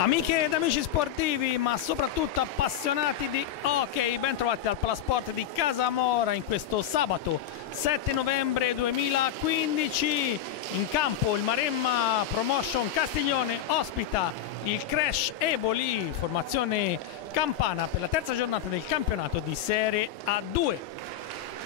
Amiche ed amici sportivi, ma soprattutto appassionati di hockey, ben trovati al Palasport di Casamora in questo sabato 7 novembre 2015. In campo il Maremma Promotion Castiglione ospita il Crash Eboli, formazione campana per la terza giornata del campionato di Serie A2.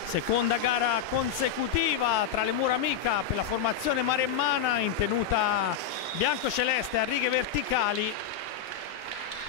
Seconda gara consecutiva tra le mura amica per la formazione maremmana in tenuta bianco-celeste a righe verticali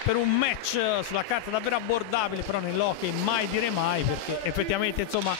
per un match sulla carta davvero abbordabile però nell'hockey mai dire mai perché effettivamente insomma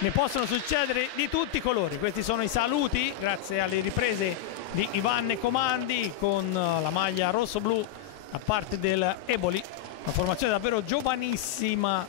ne possono succedere di tutti i colori. Questi sono i saluti grazie alle riprese di Ivan Comandi con la maglia rosso-blu da parte del Eboli una formazione davvero giovanissima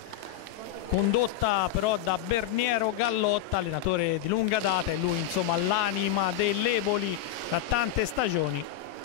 condotta però da Berniero Gallotta, allenatore di lunga data e lui insomma l'anima dell'Eboli da tante stagioni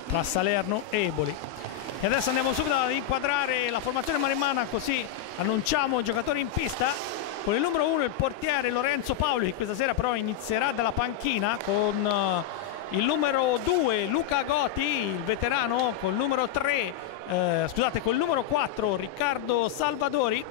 tra Salerno e Eboli. E adesso andiamo subito ad inquadrare la formazione maremmana così annunciamo i giocatori in pista con il numero 1 il portiere Lorenzo Paoli che questa sera però inizierà dalla panchina con uh, il numero 2 Luca Goti, il veterano, con il numero 3, eh, scusate, con il numero 4 Riccardo Salvadori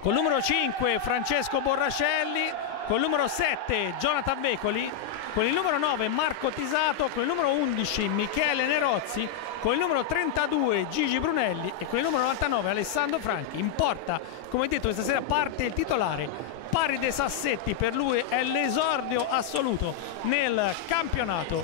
Col numero 5 Francesco Borracelli, col numero 7 Jonathan Becoli, con il numero 9 Marco Tisato, con il numero 11 Michele Nerozzi, con il numero 32 Gigi Brunelli. E con il numero 99 Alessandro Franchi. In porta, come detto, questa sera parte il titolare. Paride Sassetti, per lui è l'esordio assoluto nel campionato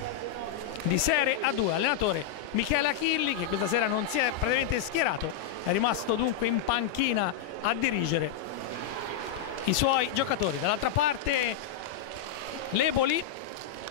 di Serie A2. Allenatore Michele Achilli che questa sera non si è praticamente schierato, è rimasto dunque in panchina a dirigere i suoi giocatori. Dall'altra parte l'Eboli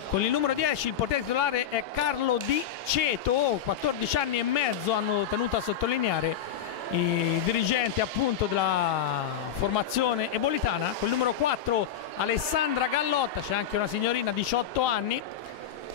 con il numero 10 il portiere titolare è Carlo Di Ceto, 14 anni e mezzo hanno tenuto a sottolineare i dirigenti appunto della formazione ebolitana. Con il numero 4 Alessandra Gallotta, c'è anche una signorina 18 anni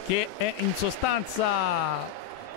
che è in sostanza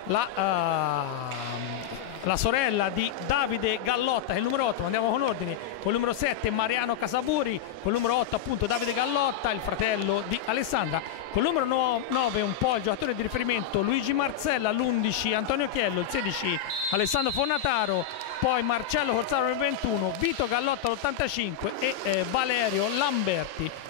la... Uh, la sorella di Davide Gallotta che è il numero 8, andiamo con ordine, con il numero 7 Mariano Casaburi, con il numero 8 appunto Davide Gallotta, il fratello di Alessandra, con il numero 9 un po' il giocatore di riferimento Luigi Marzella, l'11 Antonio Chiello, il 16 Alessandro Fornataro, poi Marcello Corzaro il 21, Vito Gallotta l'85 e eh, Valerio Lamberti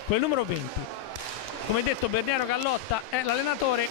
il numero 20. Come detto Berniero Gallotta è l'allenatore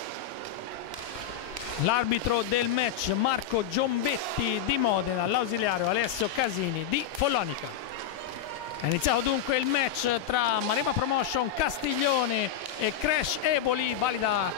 L'arbitro del match Marco Giombetti di Modena, l'ausiliario Alessio Casini di Follonica. È iniziato dunque il match tra Marema Promotion Castiglione e Crash Eboli, valida,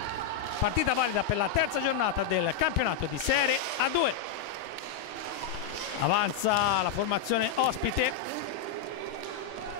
partita valida per la terza giornata del campionato di Serie A2. Avanza la formazione ospite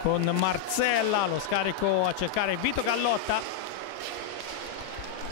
con Marcella, lo scarico a cercare Vito Gallotta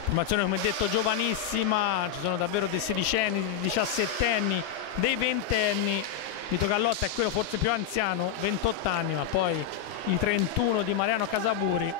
formazione come detto giovanissima ci sono davvero dei sedicenni, dei diciassettenni dei ventenni. Vito Gallotta è quello forse più anziano 28 anni ma poi i 31 di Mariano Casaburi.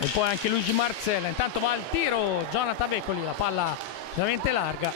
E poi anche Luigi Marzella intanto va al tiro Jonathan Vecoli la palla veramente larga.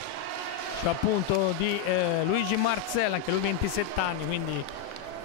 Cioè appunto di eh, Luigi Marzella anche lui 27 anni quindi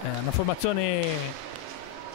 eh, una formazione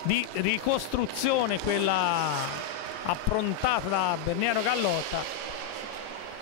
di ricostruzione quella approntata da Berniero Gallotta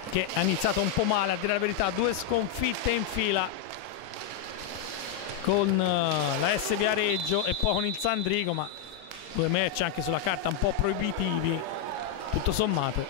che ha iniziato un po' male a dire la verità due sconfitte in fila con eh, la S Viareggio e poi con il Sandrigo ma due match anche sulla carta un po' proibitivi tutto sommato.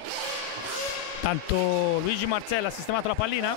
Tanto Luigi Marcella ha sistemato la pallina.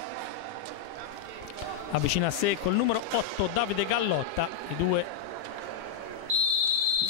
Avvicina a sé col numero 8 Davide Gallotta. I due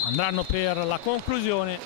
andranno per la conclusione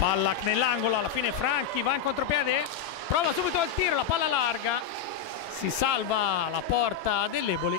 palla nell'angolo alla fine Franchi va in contropiede prova subito il tiro la palla larga si salva la porta dell'Eboli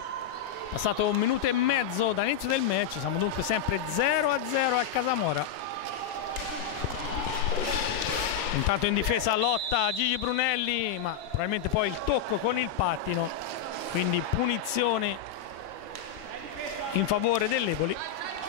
passato un minuto e mezzo dall'inizio del match siamo dunque sempre 0 a 0 a Casamora. Intanto in difesa lotta Gigi Brunelli ma probabilmente poi il tocco con il pattino quindi punizione in favore dell'Eboli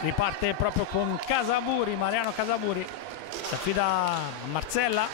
riparte proprio con Casaburi Mariano Casaburi si affida a Marcella.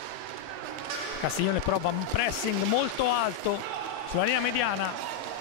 Castiglione prova un pressing molto alto sulla linea mediana.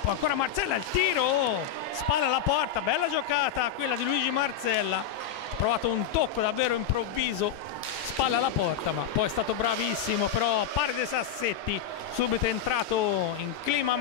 Poi ancora Marcella il tiro! Spalla alla porta bella giocata quella di Luigi Marcella. Ha provato un tocco davvero improvviso. Spalle alla porta ma poi è stato bravissimo però pare dei Sassetti. Subito entrato in clima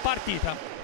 partita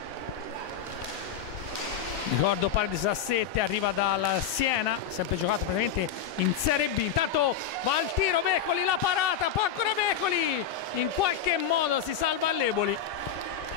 ricordo pare di Sassetti arriva dal Siena sempre giocato praticamente in Serie B. Intanto va al tiro Vecoli la parata poi ancora Vecoli in qualche modo si salva all'Eboli.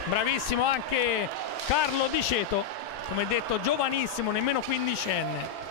Bravissimo anche Carlo Di Ceto come detto giovanissimo nemmeno quindicenne.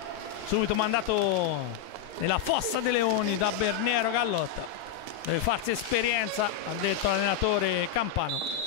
Subito mandato nella fossa dei leoni da Berniero Gallotta. Deve farsi esperienza ha detto l'allenatore Campano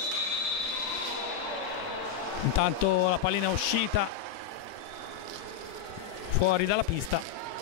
intanto la pallina è uscita fuori dalla pista.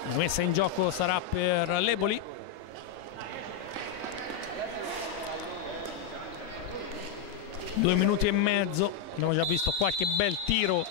La messa in gioco sarà per l'Eboli. Due minuti e mezzo. Abbiamo già visto qualche bel tiro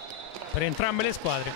per entrambe le squadre.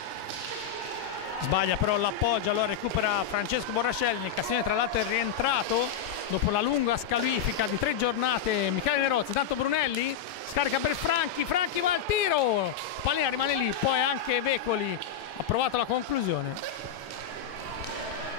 Sbaglia però l'appoggio allora recupera Francesco Borrascelli il Cassini tra l'altro è rientrato dopo la lunga scalifica di tre giornate Michele Nerozzi intanto Brunelli scarica per Franchi Franchi va al tiro! Pallina rimane lì poi anche Vecoli ha provato la conclusione.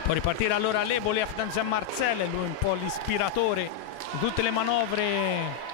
Può ripartire allora Leboli a Marcelle lui un po' l'ispiratore di tutte le manovre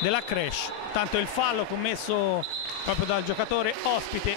della Crash tanto il fallo commesso proprio dal giocatore ospite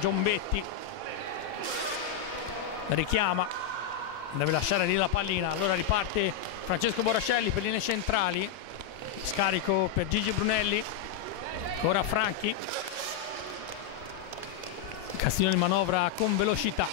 Giombetti. Richiama deve lasciare lì la pallina. Allora riparte Francesco Borascelli per linee centrali. Scarico per Gigi Brunelli. Ancora Franchi. Castiglione manovra con velocità.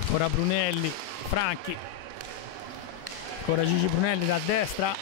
Ancora Brunelli Franchi. Ancora Gigi Brunelli da destra.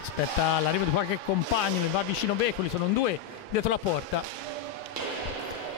Aspetta l'arrivo di qualche compagno va vicino Becoli sono due dietro la porta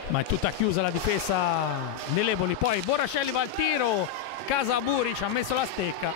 ma è tutta chiusa la difesa dell'Eboli poi Borrascelli va al tiro. Casaburi ci ha messo la stecca.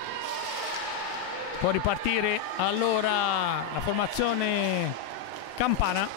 Può ripartire allora la formazione Campana.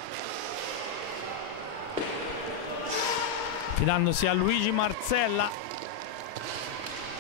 Fidandosi a Luigi Marzella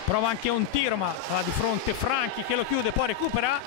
prova anche un tiro ma va di fronte Franchi che lo chiude poi recupera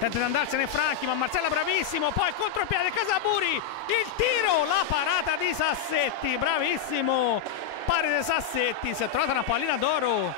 tenta di andarsene Franchi ma Marcella bravissimo poi contropiede Casaburi il tiro la parata di Sassetti bravissimo pari di Sassetti si è trovata una pallina d'oro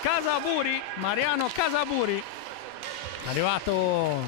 Casaburi Mariano Casaburi arrivato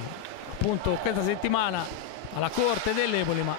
appunto questa settimana alla corte dell'Eboli ma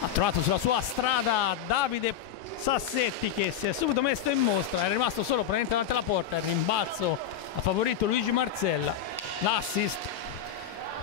ha trovato sulla sua strada Davide Sassetti che si è subito messo in mostra è rimasto solo praticamente davanti alla porta il rimbalzo ha favorito Luigi Marzella. L'assist.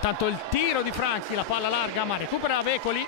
Tanto il tiro di Franchi la palla larga ma recupera Vecoli.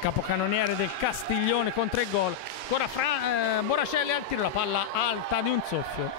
Capocannoniere del Castiglione con tre gol. Ancora Fra eh, Borascelli al tiro la palla alta di un soffio.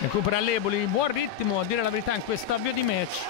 Recupera Leboli buon ritmo a dire la verità in questo avvio di match.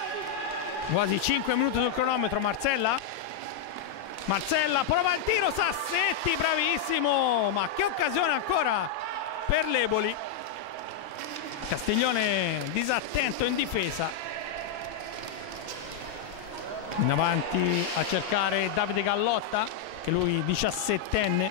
Quasi 5 minuti sul cronometro Marcella Marcella prova il tiro Sassetti bravissimo. Ma che occasione ancora per l'Eboli Castiglione disattento in difesa. In avanti a cercare Davide Gallotta che lui 17enne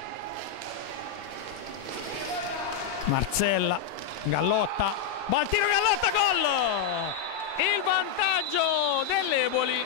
Marcella Gallotta Baltino Gallotta gol! Il vantaggio dell'Eboli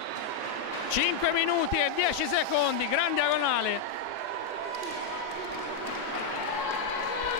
5 minuti e 10 secondi gran diagonale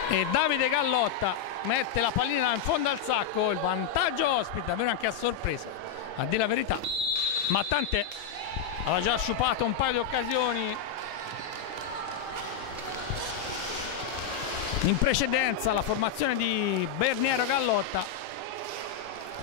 e Davide Gallotta mette la pallina in fondo al sacco il vantaggio ospite davvero anche a sorpresa a dire la verità. Ma tant'è aveva già sciupato un paio di occasioni. In precedenza la formazione di Berniero Gallotta.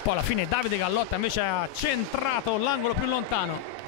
Poi alla fine Davide Gallotta invece ha centrato l'angolo più lontano.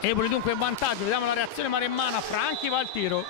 Eboli dunque in vantaggio vediamo la reazione maremmana Franchi va al tiro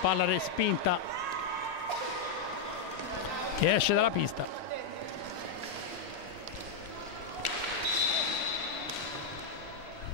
palla respinta che esce dalla pista.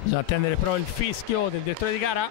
Bisogna attendere però il fischio del direttore di gara.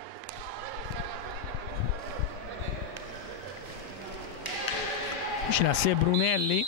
Vicino a sé Brunelli.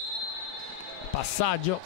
Passaggio.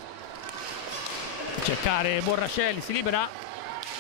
Cercare Borracelli si libera.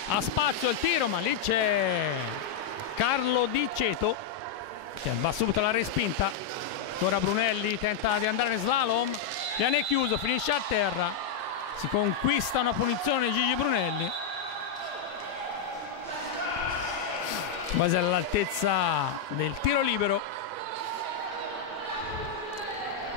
Ha spazio il tiro ma lì c'è Carlo Di Ceto che va subito alla respinta Ancora Brunelli tenta di andare in slalom. Viene chiuso, finisce a terra. Si conquista una punizione Gigi Brunelli. quasi all'altezza del tiro libero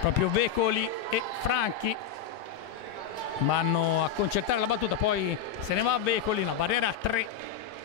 proprio Vecoli e Franchi vanno a concertare la battuta poi se ne va a Vecoli una barriera a 3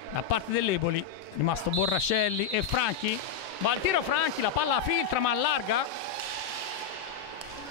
da parte dell'Eboli rimasto Borrascelli e Franchi va al tiro Franchi la palla filtra ma allarga.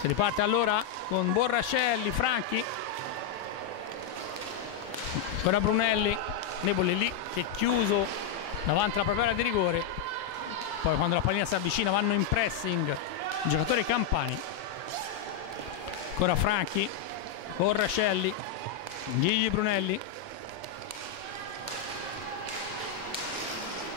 Si riparte allora con Borrascelli Franchi. Ora Brunelli Neboli lì che è chiuso davanti alla propria area di rigore. Poi quando la pallina si avvicina vanno in pressing. I giocatori campani. Ancora Franchi Borrascelli Gigli Brunelli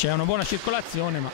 c'è una buona circolazione ma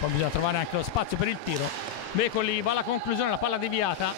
poi bisogna trovare anche lo spazio per il tiro. Becoli va alla conclusione la palla deviata.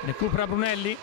Recupera Brunelli.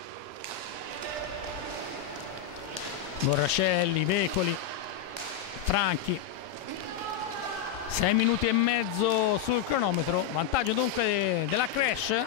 Borrascelli, Vecoli Franchi. 6 minuti e mezzo sul cronometro. Vantaggio dunque della Crash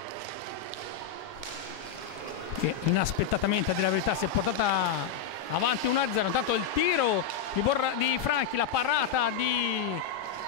che inaspettatamente a dire la verità si è portata avanti 1-0 intanto il tiro di, Borra, di Franchi la parata di,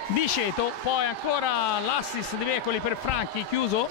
di Ceto poi ancora l'assist di Vecoli per Franchi chiuso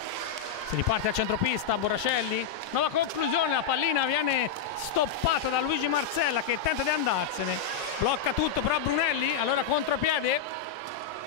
si riparte a centropista Borracelli nuova conclusione la pallina viene stoppata da Luigi Marcella che tenta di andarsene blocca tutto però Brunelli allora contropiede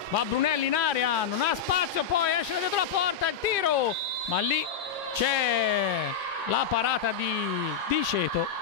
va Brunelli in area non ha spazio poi esce da dietro la porta il tiro ma lì c'è la parata di, di Ceto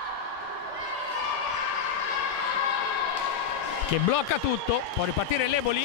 che blocca tutto può ripartire l'Eboli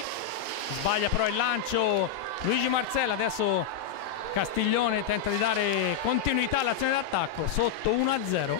sbaglia però il lancio Luigi Marcella adesso Castiglione tenta di dare continuità all'azione d'attacco sotto 1-0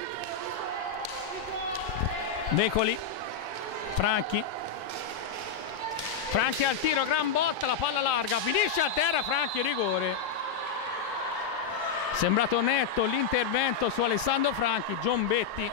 Vecoli Franchi. Franchi al tiro gran botta la palla larga finisce a terra Franchi rigore. Sembrato netto l'intervento su Alessandro Franchi Giombetti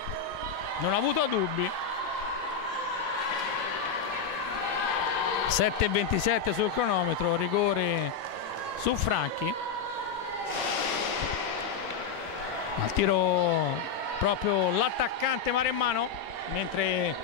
non ha avuto dubbi 7,27 sul cronometro, rigore su Franchi. Al tiro proprio l'attaccante Maremmano, mentre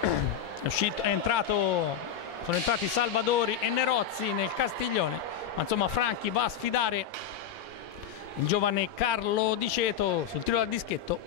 è, uscito, è entrato, sono entrati Salvadori e Nerozzi nel Castiglione. Ma insomma Franchi va a sfidare il giovane Carlo Di Ceto sul tiro dal dischetto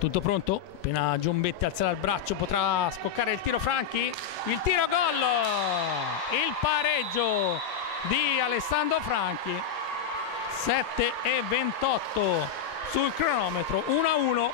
tutto pronto? Appena Giombetti alzerà il braccio potrà scoccare il tiro Franchi. Il tiro gol! Il pareggio di Alessandro Franchi. 7 e 28 sul cronometro. 1-1.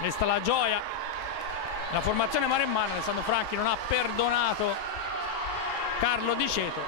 Questa la gioia. La formazione maremmana. Alessandro Franchi non ha perdonato Carlo Di Ceto.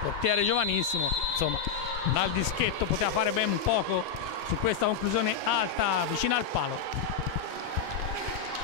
Portiere giovanissimo. Insomma, dal dischetto poteva fare ben poco su questa conclusione alta vicina al palo.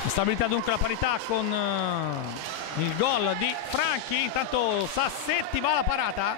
Stabilità dunque la parità con uh, il gol di Franchi. Intanto Sassetti va alla parata.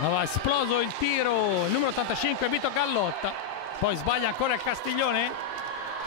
Aveva esploso il tiro il numero 85 Vito Gallotta. Poi sbaglia ancora il Castiglione.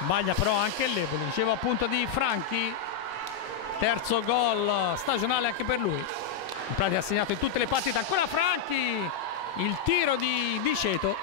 Sbaglia però anche l'Eboli. Dicevo appunto di Franchi. Terzo gol stagionale anche per lui. In pratica ha segnato in tutte le partite. Ancora Franchi. Il tiro di, di Ceto.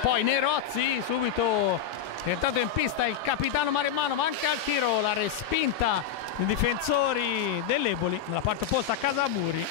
Poi Nerozzi subito Rientrato in pista il capitano Maremmano, ma anche al tiro la respinta dei difensori dell'Eboli nella parte opposta a Casaburi.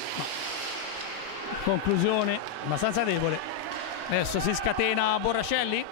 Conclusione abbastanza debole. Adesso si scatena Borracelli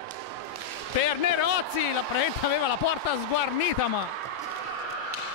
per Nerozzi, la preta aveva la porta sguarnita ma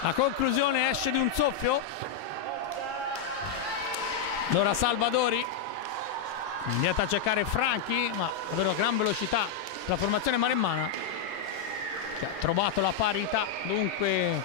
la conclusione esce di un soffio. Ora Salvadori indietro a cercare Franchi ma davvero gran velocità la formazione maremmana ha trovato la parità dunque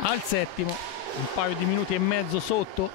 al settimo. Un paio di minuti e mezzo sotto.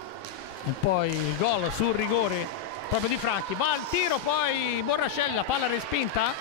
E poi il gol sul rigore proprio di Franchi. Va al tiro poi Borracelli la palla respinta.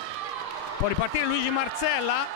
Può ripartire Luigi Marcella.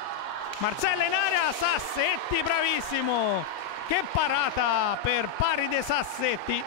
Marcella in area Sassetti bravissimo. Che parata per pari dei Sassetti.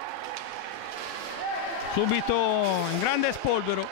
Subito in grande spolvero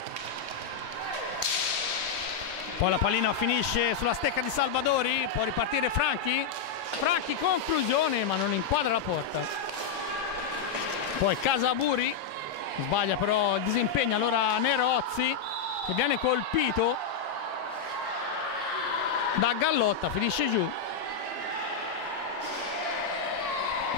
poi la pallina finisce sulla stecca di Salvadori, può ripartire Franchi. Franchi conclusione ma non inquadra la porta. Poi Casaburi, sbaglia però il disimpegno, allora Nerozzi che viene colpito da Gallotta, finisce giù.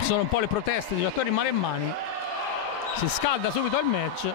sono un po' le proteste dei giocatori maremmani si scalda subito il match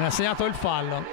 ne ha segnato il fallo.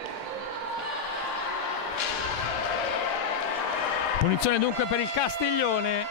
Punizione dunque per il Castiglione.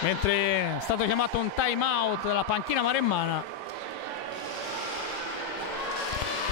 Mentre è stato chiamato un time out dalla panchina maremmana.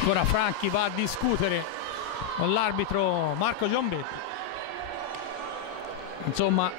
Ora Franchi va a discutere con l'arbitro Marco Giombetti insomma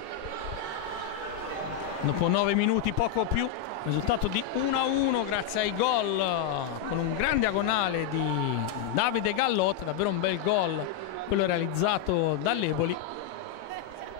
dopo 9 minuti poco più risultato di 1-1 grazie ai gol con un grande agonale di Davide Gallotta davvero un bel gol quello realizzato dall'Eboli.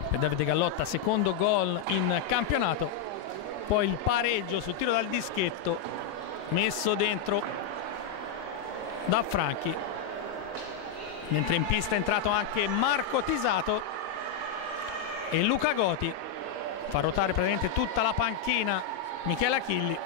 Per Davide Gallotta secondo gol in campionato poi il pareggio sul tiro dal dischetto messo dentro da Franchi. Mentre in pista è entrato anche Marco Tisato e Luca Goti. Fa ruotare praticamente tutta la panchina Michele Achilli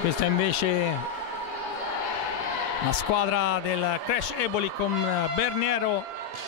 questa invece la squadra del Crash Eboli con Berniero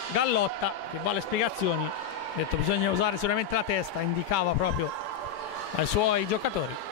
Gallotta che va alle spiegazioni. Ha detto bisogna usare sicuramente la testa indicava proprio ai suoi giocatori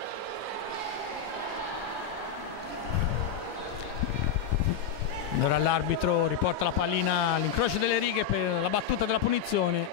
Ora l'arbitro riporta la pallina all'incrocio delle righe per la battuta della punizione.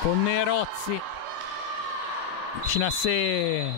Con Nerozzi. Vicino a sé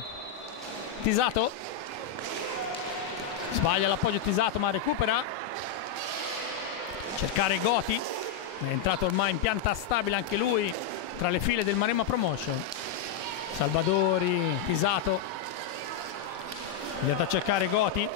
Tisato. Sbaglia l'appoggio Tisato ma recupera. Cercare Goti. È entrato ormai in pianta stabile anche lui tra le file del Maremma Promotion. Salvadori Tisato. Andato a cercare Goti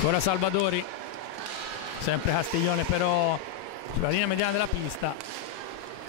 ancora Salvadori sempre Castiglione però sulla linea mediana della pista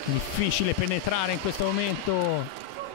difficile penetrare in questo momento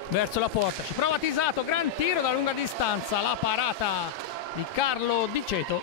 verso la porta. Ci prova Tisato gran tiro da lunga distanza la parata di Carlo Di Ceto.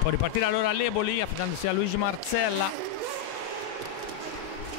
Può ripartire allora l'Eboli affidandosi a Luigi Marzella.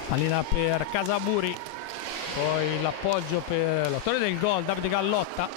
Pallina per Casaburi poi l'appoggio per l'autore del gol Davide Gallotta.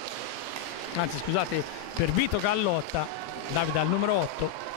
Anzi scusate per Vito Gallotta. Davide al numero 8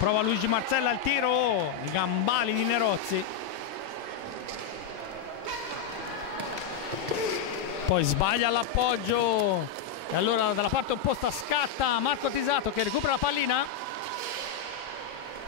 prova Luigi Marzella al tiro. I gambali di Nerozzi. Poi sbaglia l'appoggio. E allora dalla parte opposta scatta Marco Tisato che recupera la pallina.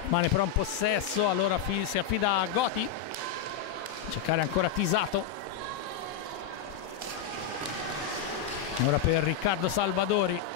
Rimane però un possesso allora si affida a Goti. Cercare ancora Tisato. Ora per Riccardo Salvadori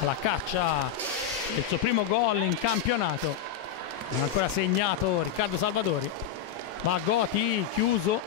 alla caccia del suo primo gol in campionato. Non ancora segnato Riccardo Salvadori. Va Goti chiuso.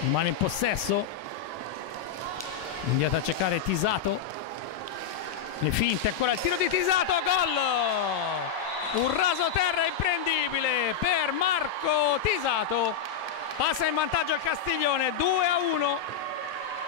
Rimane in possesso. Andiamo a cercare Tisato. Le finte ancora il tiro di Tisato gol! Un raso terra imprendibile per Marco Tisato. Passa in vantaggio il Castiglione 2 a 1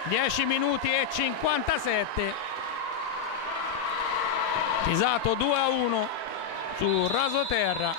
10 minuti e 57 Tisato 2 a 1 su raso terra.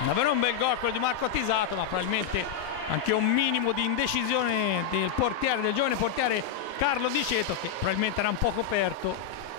Davvero un bel gol quello di Marco Tisato ma probabilmente anche un minimo di indecisione del portiere del giovane portiere Carlo Di Ceto che probabilmente era un po' coperto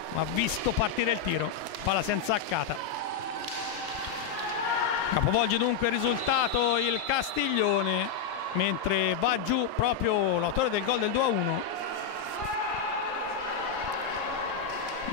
ma visto partire il tiro palla senza accata. Capovolge dunque il risultato il Castiglione mentre va giù proprio l'autore del gol del 2 a 1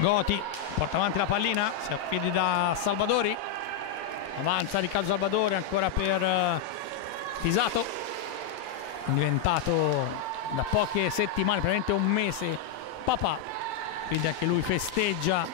Goti porta avanti la pallina si affidi da Salvadori. Avanza Riccardo Salvadori ancora per uh, Tisato diventato da poche settimane praticamente un mese papà. Quindi anche lui festeggia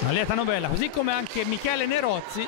una lieta novella così come anche Michele Nerozzi.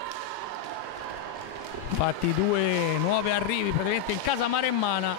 Infatti due nuovi arrivi praticamente in casa maremmana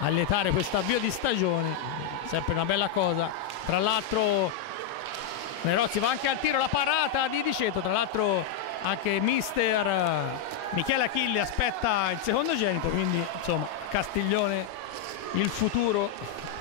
a lietare questo avvio di stagione sempre una bella cosa. Tra l'altro Nerozzi va anche al tiro la parata di Diceto tra l'altro anche mister eh, Michele Achille aspetta il secondo genito quindi insomma Castiglione il futuro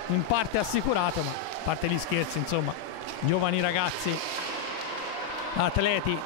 in parte assicurato ma a parte gli scherzi insomma giovani ragazzi atleti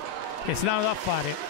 che si danno da fare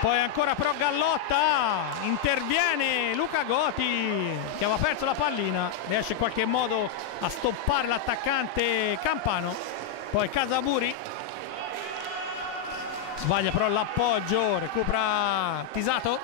poi ancora però Gallotta interviene Luca Goti che aveva perso la pallina riesce in qualche modo a stoppare l'attaccante Campano. Poi Casaburi sbaglia però l'appoggio recupera Tisato.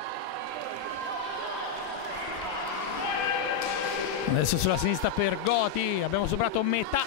Adesso sulla sinistra per Goti abbiamo superato metà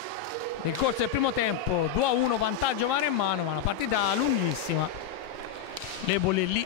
del corso del primo tempo 2 a 1 vantaggio mano in mano ma una partita lunghissima Lebole lì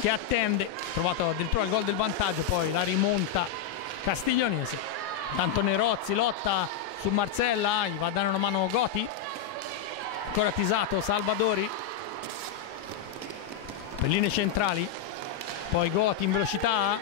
che attende trovato addirittura il gol del vantaggio poi la rimonta castiglionese. Tanto Nerozzi lotta su Marcella gli va a dare una mano Goti. Ancora Tisato Salvadori. Per linee centrali poi Goti in velocità.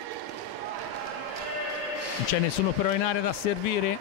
Non c'è nessuno però in area da servire.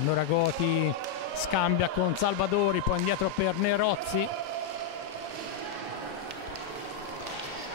Allora Goti scambia con Salvadori poi indietro per Nerozzi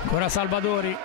ancora Salvadori.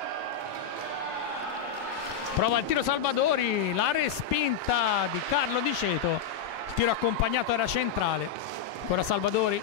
Prova il tiro Salvadori la respinta di Carlo Di Ceto. Il tiro accompagnato era centrale. Ancora Salvadori.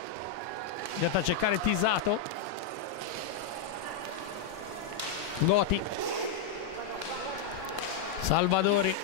Andata a cercare Tisato. Goti. Salvadori.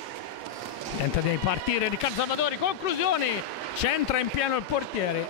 Tenta di partire Riccardo Salvadori. Conclusioni centra in pieno il portiere.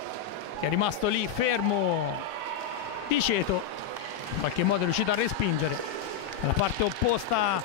Che è rimasto lì fermo Di Ceto in qualche modo è riuscito a respingere. Dalla parte opposta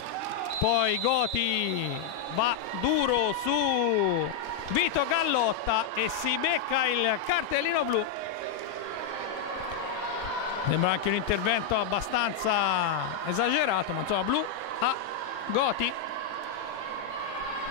poi Goti va duro su Vito Gallotta e si becca il cartellino blu. Sembra anche un intervento abbastanza esagerato ma insomma blu a Goti.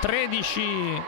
13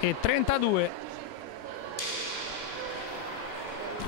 e 32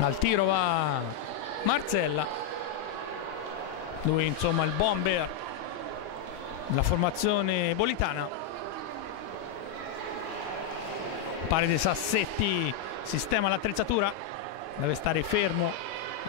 al tiro va Marcella lui insomma il bomber. La formazione bolitana. Pare dei Sassetti. Sistema l'attrezzatura. Deve stare fermo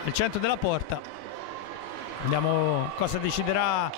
nel centro della porta. Vediamo cosa deciderà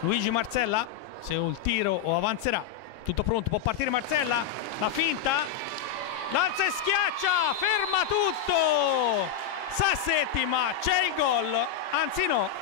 Luigi Marcella. Se un tiro o avanzerà. Tutto pronto può partire Marcella. La finta. Lanza e schiaccia. Ferma tutto. Sassetti ma c'è il gol. Anzi no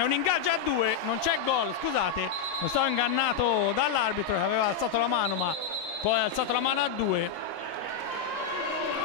è un ingaggio a due, non c'è gol, scusate, mi sono ingannato dall'arbitro che aveva alzato la mano ma poi ha alzato la mano a due.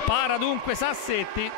Para dunque Sassetti,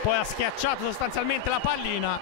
poi ha schiacciato sostanzialmente la pallina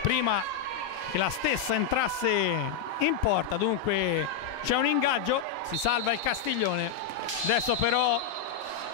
prima che la stessa entrasse in porta, dunque c'è un ingaggio, si salva il Castiglione, adesso però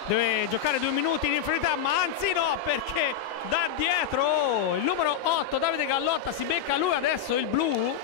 deve giocare due minuti in inferiorità ma anzi no perché da dietro il numero 8 Davide Gallotta si becca lui adesso il blu.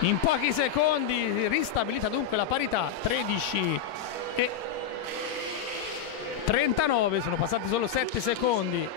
In pochi secondi ristabilita dunque la parità 13 e 39 sono passati solo 7 secondi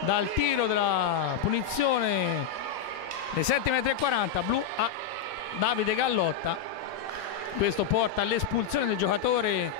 dal tiro della punizione dei 7 metri e 40 blu a Davide Gallotta. Questo porta all'espulsione del giocatore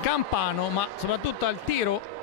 Campano ma soprattutto al tiro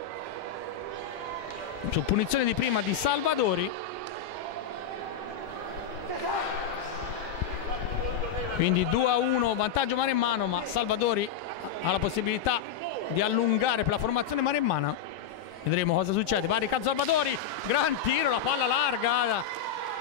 su punizione di prima di Salvadori. Quindi 2 a 1 vantaggio maremmano ma Salvadori ha la possibilità di allungare per la formazione maremmana. Vedremo cosa succede. Va Riccardo Salvadori gran tiro la palla larga.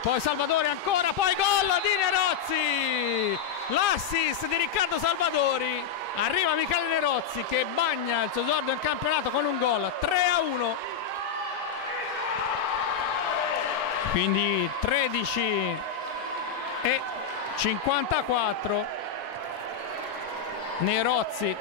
Poi Salvadori ancora poi gol di Nerozzi. L'assist di Riccardo Salvadori. Arriva Michele Nerozzi che bagna il suo esordio in campionato con un gol 3 a 1 quindi 13 e 54 Nerozzi.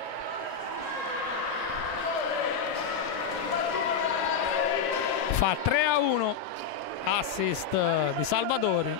Fa 3 a 1 assist di Salvadori.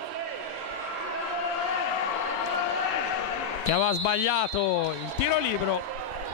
Che aveva sbagliato il tiro libero.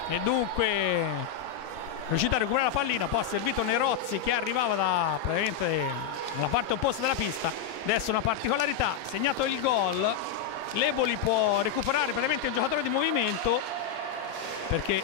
E dunque riuscito a recuperare la pallina poi ha servito Nerozzi che arrivava da praticamente dalla parte opposta della pista. Adesso una particolarità segnato il gol. l'Eboli può recuperare praticamente il giocatore di movimento perché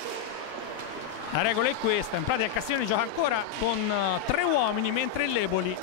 la regola è questa. In pratica Castiglioni gioca ancora con eh, tre uomini mentre l'Eboli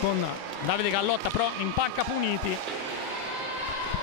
con Davide Gallotta però in panca puniti.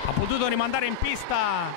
Ha potuto rimandare in pista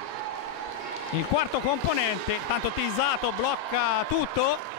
il quarto componente. Tanto Tisato blocca tutto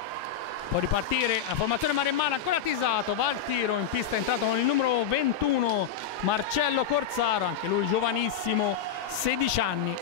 può ripartire la formazione maremmana ancora Tisato va al tiro in pista è entrato con il numero 21 Marcello Corzaro anche lui giovanissimo 16 anni.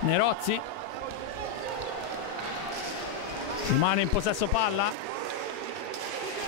Nerozzi. Rimane in possesso palla.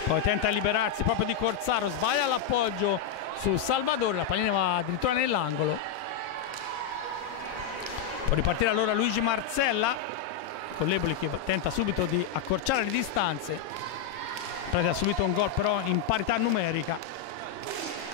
Poi tenta di liberarsi proprio di Corzaro sbaglia l'appoggio su Salvador la pallina va addirittura nell'angolo. Può ripartire allora Luigi Marzella con l'Eboli che tenta subito di accorciare le distanze. Ha subito un gol però in parità numerica.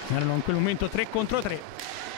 Erano in quel momento 3 contro 3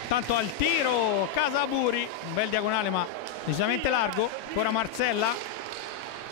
tanto al tiro Casaburi un bel diagonale ma decisamente largo. Ancora Marcella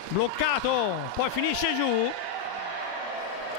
bloccato poi finisce giù.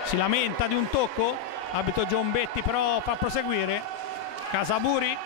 Si lamenta di un tocco. Abito Giombetti però fa proseguire. Casaburi.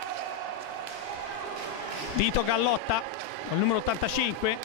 Vito Gallotta con il numero 85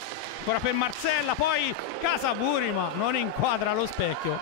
ancora per Marcella poi Casaburi ma non inquadra lo specchio.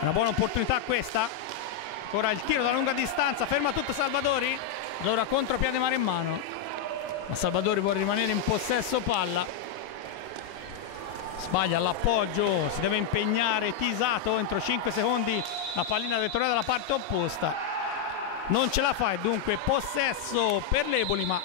Una buona opportunità questa. Ancora il tiro da lunga distanza ferma tutto Salvadori. Allora contropiede mare in mano. Ma Salvadori vuole rimanere in possesso palla. Sbaglia l'appoggio si deve impegnare Tisato entro 5 secondi la pallina deve tornare dalla parte opposta. Non ce la fa e dunque possesso per l'Eboli ma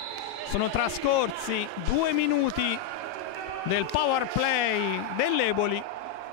sono trascorsi due minuti del power play dell'Eboli.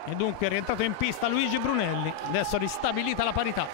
E dunque è rientrato in pista Luigi Brunelli. Adesso ristabilita la parità.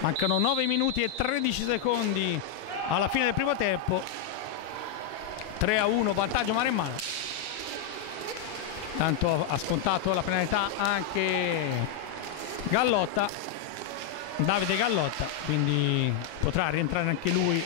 Mancano 9 minuti e 13 secondi alla fine del primo tempo. 3 a 1 vantaggio Maremmano tanto ha scontato la penalità anche Gallotta. Davide Gallotta quindi potrà rientrare anche lui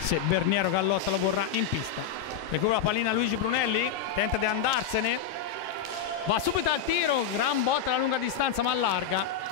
se Berniero Gallotta lo vorrà in pista recupera la pallina Luigi Brunelli tenta di andarsene. Va subito al tiro gran botta alla lunga distanza ma allarga.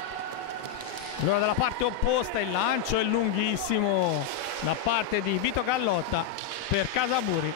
Allora dalla parte opposta il lancio è lunghissimo da parte di Vito Gallotta per Casaburi.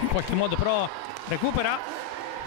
In qualche modo però recupera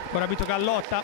ancora Vito Gallotta.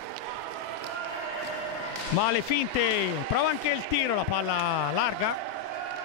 Va alle finte prova anche il tiro la palla larga.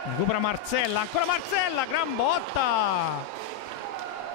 Recupera Marcella ancora Marcella gran botta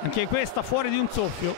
anche questa fuori di un soffio.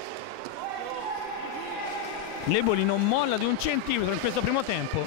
Leboli non molla di un centimetro in questo primo tempo.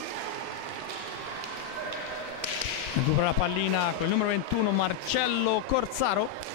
Recupera la pallina con il numero 21 Marcello Corzaro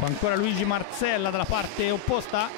poi ancora Luigi Marcella dalla parte opposta.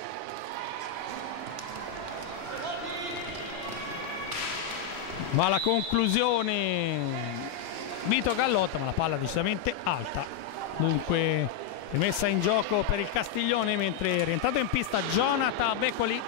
Va alla conclusione. Vito Gallotta ma la palla decisamente alta. Dunque rimessa in gioco per il Castiglione mentre è rientrato in pista Jonathan Beccoli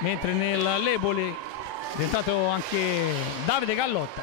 mentre nel Leboli è rientrato anche Davide Gallotta.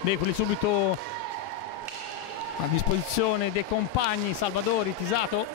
Beccoli subito a disposizione dei compagni Salvadori Tisato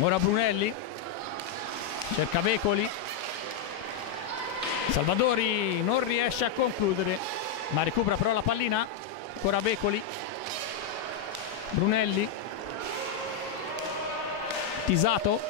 ora Brunelli cerca Becoli Salvadori non riesce a concludere ma recupera però la pallina ancora Becoli Brunelli. Tisato.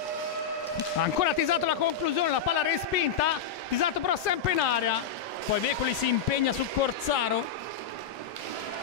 Ancora Tisato la conclusione la palla respinta. Tisato però sempre in area. Poi Becoli si impegna su Corzaro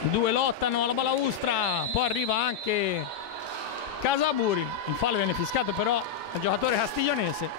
due lottano alla balaustra poi arriva anche Casaburi. Il fallo viene fiscato però al giocatore castiglionese.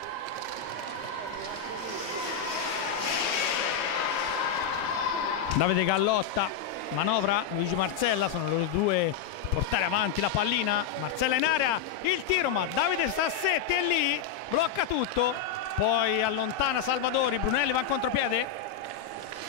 Davide Gallotta manovra Luigi Marcella sono loro due portare avanti la pallina Marcella in area il tiro ma Davide Sassetti è lì blocca tutto poi allontana Salvadori Brunelli va in contropiede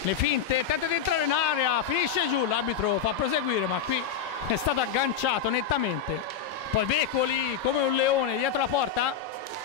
le finte tenta di entrare in area finisce giù l'arbitro fa proseguire ma qui è stato agganciato nettamente poi Vecoli come un leone dietro la porta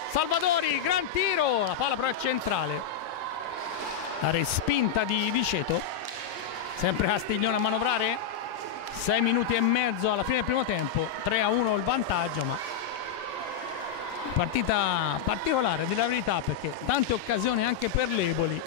Salvadori gran tiro la palla però è centrale la respinta di Viceto sempre Castiglione a manovrare 6 minuti e mezzo alla fine del primo tempo 3 a 1 il vantaggio ma partita particolare di la verità perché tante occasioni anche per l'Eboli.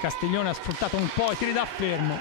Castiglione ha sfruttato un po' i tiri da fermo.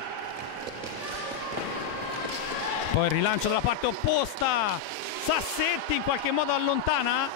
Poi il rilancio dalla parte opposta. Sassetti in qualche modo allontana.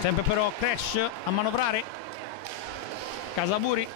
Sempre però Crash a manovrare. Casaburi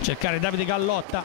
cercare Davide Gallotta.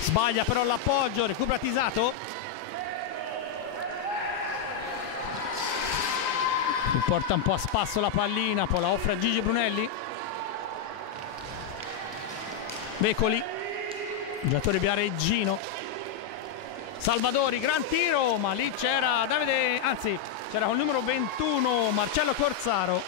Sbaglia però l'appoggio recupera Tisato. Porta un po' a spasso la pallina poi la offre a Gigi Brunelli. Becoli giocatore Viareggino Salvadori gran tiro ma lì c'era Davide anzi c'era con il numero 21 Marcello Corzaro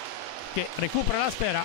che recupera la sfera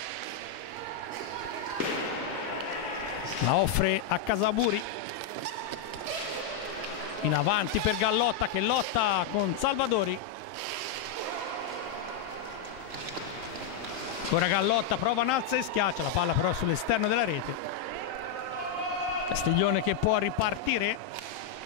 la offre a Casaburi in avanti per Gallotta che lotta con Salvadori Ora Gallotta prova Nalza e schiaccia la palla però sull'esterno della rete. Castiglione che può ripartire.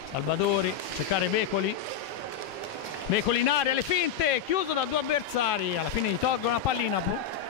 Salvadori, cercare Becoli. Becoli in aria, le finte, chiuso da due avversari. Alla fine gli tolgono la pallina.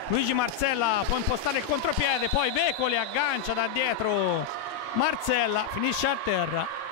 Luigi Marcella può impostare il contropiede, poi Becoli aggancia da dietro Marcella, finisce a terra.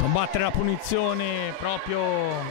combattere la punizione proprio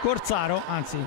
Corsaro, anzi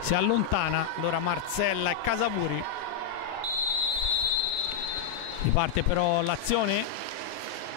si allontana, allora Marcella e Casaburi. Riparte però l'azione,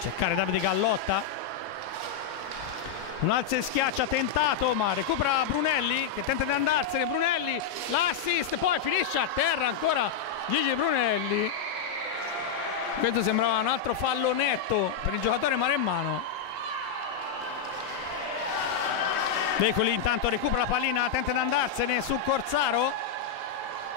cercare Davide Gallotta. Un alza e schiaccia tentato ma recupera Brunelli che tenta di andarsene, Brunelli l'assist, poi finisce a terra ancora Gigi Brunelli. Questo sembrava un altro fallo netto per il giocatore maremmano. Becoli intanto recupera la pallina, tenta di andarsene su Corsaro.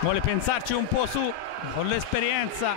Vuole pensarci un po' su con l'esperienza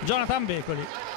Jonathan Becoli.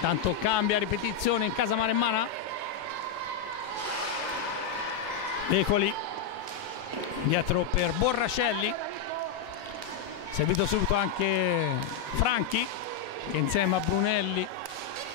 Tanto cambia ripetizione in casa maremmana. Becoli dietro per Borrascelli. Servito subito anche Franchi che insieme a Brunelli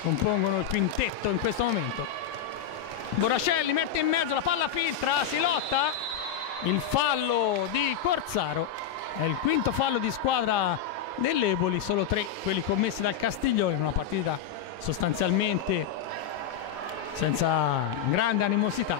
compongono il quintetto in questo momento. Borascelli mette in mezzo, la palla filtra, si lotta. Il fallo di Corzaro. È il quinto fallo di squadra dell'Eboli, solo tre quelli commessi dal Castiglione in una partita sostanzialmente senza grande animosità,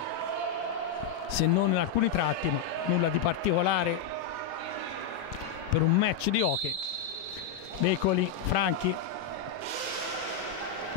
se non in alcuni tratti, ma nulla di particolare per un match di hockey. Becoli, Franchi,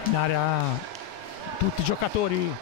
in area tutti i giocatori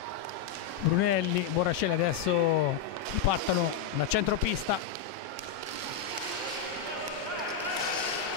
Brunelli, Borrascelli adesso partono da centropista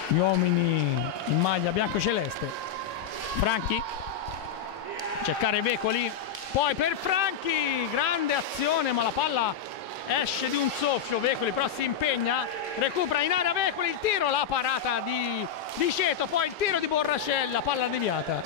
gli uomini in maglia bianco-celeste Franchi. Cercare Vecoli. Poi per Franchi grande azione ma la palla esce di un soffio. Vecoli però si impegna recupera in area Vecoli il tiro la parata di, di Ceto poi il tiro di Borrascelli la palla deviata.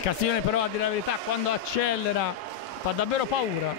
Castiglione però a dire la verità quando accelera fa davvero paura.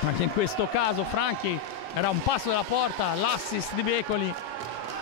Anche in questo caso Franchi era un passo dalla porta l'assist di Becoli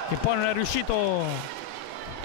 che poi non è riuscito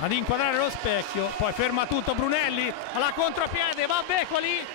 ad inquadrare lo specchio poi ferma tutto Brunelli alla contropiede va Becoli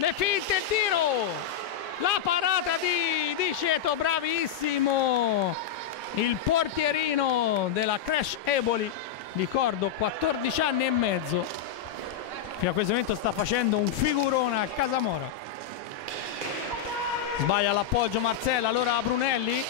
le finte il tiro. La parata di, di Ceto bravissimo. Il portierino della Crash Eboli ricordo 14 anni e mezzo. Fino a questo momento sta facendo un figurone a Casamora. Sbaglia l'appoggio Marcella allora Brunelli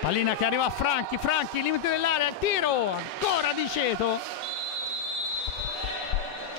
pallina che arriva a Franchi Franchi limite dell'area tiro ancora di Ceto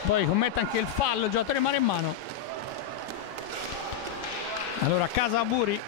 poi commette anche il fallo il giocatore mare in mano allora Casaburi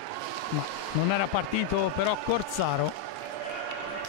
ma non era partito però Corsaro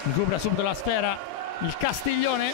recupera subito la sfera il Castiglione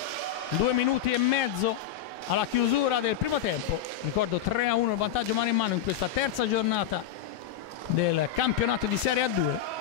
due minuti e mezzo alla chiusura del primo tempo. Ricordo 3 a 1 il vantaggio mano in mano in questa terza giornata del campionato di Serie A2.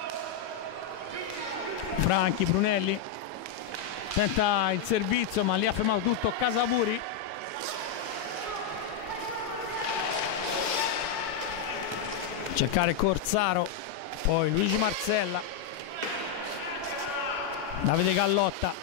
Franchi, Brunelli. Tenta il servizio ma lì ha fermato tutto Casaburi. Cercare Corzaro, poi Luigi Marcella, Davide Gallotta.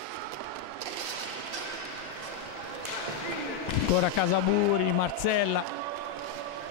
Ancora Casaburi, Marcella.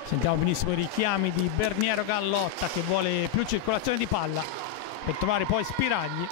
Sentiamo benissimo i richiami di Berniero Gallotta che vuole più circolazione di palla per trovare poi Spiragli.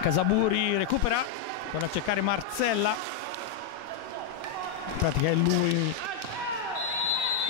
Casaburi recupera. Vuole a cercare Marcella. In pratica è lui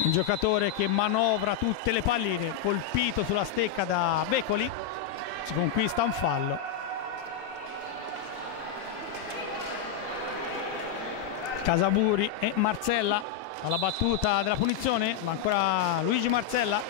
il giocatore che manovra tutte le palline colpito sulla stecca da Becoli si conquista un fallo. Casaburi e Marcella alla battuta della punizione ma ancora Luigi Marcella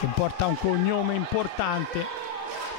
che porta un cognome importante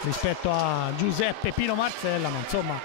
rispetto a Giuseppe Pino Marcella ma insomma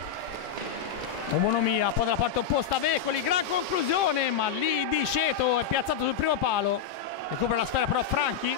omonomia poi dalla parte opposta Vecoli gran conclusione ma lì Di Ceto è piazzato sul primo palo. Recupera la sfera però Franchi.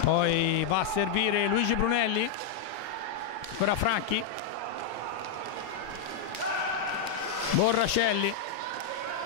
Poi va a servire Luigi Brunelli. Ancora Franchi. Borracelli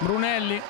Brunelli.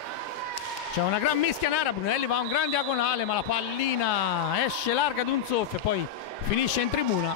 C'è una gran mischia nera Brunelli va a un gran diagonale ma la pallina esce larga di un soffio poi finisce in tribuna.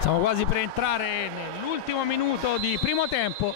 Siamo quasi per entrare nell'ultimo minuto di primo tempo.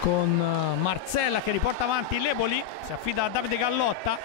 Con eh, Marcella che riporta avanti Leboli, si affida a Davide Gallotta.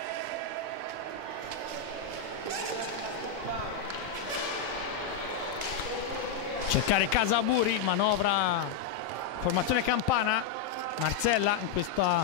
Cercare Casaburi, manovra, formazione campana, Marcella in questa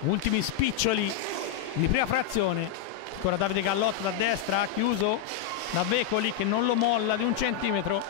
ultimi spiccioli di prima frazione. Ancora Davide Gallotta da destra, chiuso da Becoli che non lo molla di un centimetro.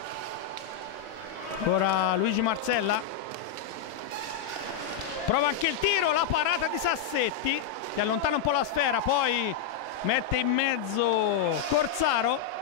Ancora Luigi Marcella prova anche il tiro la parata di Sassetti che allontana un po' la sfera poi mette in mezzo Corzaro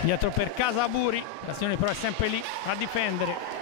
dietro per Casaburi Castiglione però è sempre lì a difendere.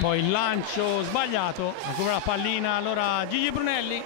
Poi il lancio sbagliato. Recupera la pallina allora Gigi Brunelli.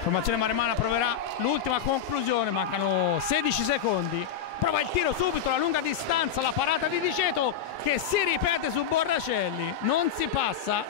Formazione maremana proverà l'ultima conclusione. Mancano 16 secondi. Prova il tiro subito la lunga distanza la parata di Diceto che si ripete su Borracelli. Non si passa.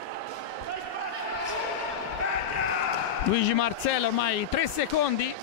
Luigi Marcello ormai 3 secondi.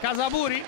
Casaburi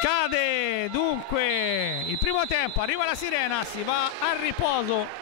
scade. Dunque il primo tempo arriva la sirena si va a riposo.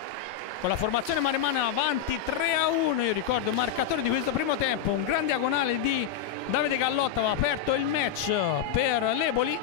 Con la formazione maremana avanti 3 a 1 io ricordo il marcatore di questo primo tempo un gran diagonale di Davide Gallotta aveva aperto il match per l'Eboli.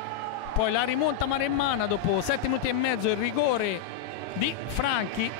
Poi la rimonta maremmana dopo 7 minuti e mezzo il rigore di Franchi.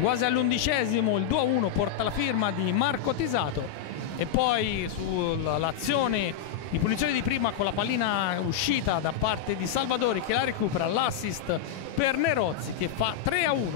Quasi all'undicesimo il 2-1 porta la firma di Marco Tisato. E poi sull'azione di punizione di prima con la pallina uscita da parte di Salvadori che la recupera l'assist per Nerozzi che fa 3-1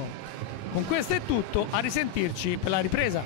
con questo è tutto a risentirci per la ripresa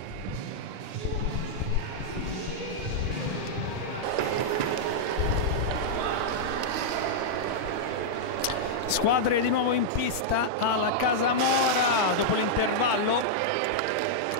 Squadre di nuovo in pista alla Casamora dopo l'intervallo.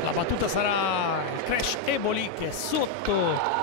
La battuta sarà il Crash Eboli che è sotto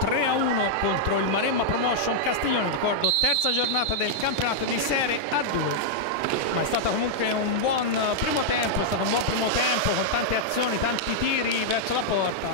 3 a 1 contro il Maremma Promotion Castiglione. Ricordo terza giornata del campionato di Serie A2. Ma è stato comunque un buon primo tempo, è stato un buon primo tempo con tante azioni, tanti tiri verso la porta.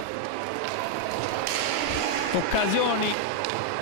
Occasioni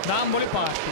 da ambo le parti.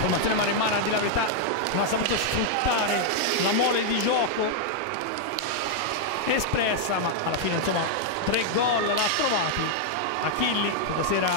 Formazione maremmana di la verità non ha saputo sfruttare la mole di gioco espressa ma alla fine insomma tre gol l'ha trovati Achilli stasera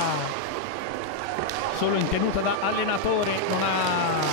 solo in tenuta da allenatore non ha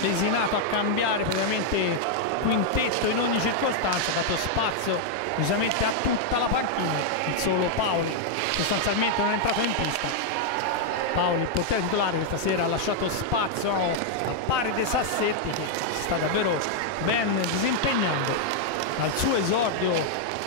desinato a cambiare praticamente quintetto in ogni circostanza ha dato spazio decisamente a tutta la panchina. Il solo Paoli sostanzialmente non è entrato in pista. Paoli, il portiere titolare questa sera ha lasciato spazio a pari dei Sassetti che si sta davvero ben disimpegnando. Al suo esordio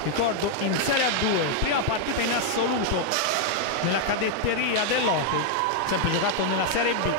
ricordo in Serie A2 prima partita in assoluto nella cadetteria dell'Hockey. Sempre giocato nella Serie B.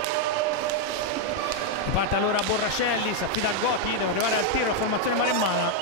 Parte allora Borracelli si affida a Goti deve arrivare al tiro formazione maremmana.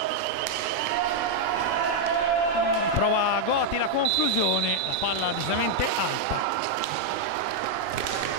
Prova Goti la conclusione la palla decisamente alta.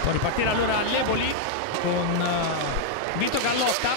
Può ripartire allora l'Eboli con uh, Vito Gallotta.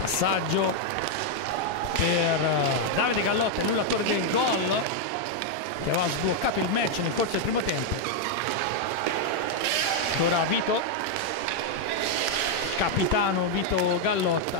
Passaggio per uh, Davide Gallotta, lui l'attore del gol che aveva sbloccato il match nel corso del primo tempo. Ora Vito, capitano Vito Gallotta.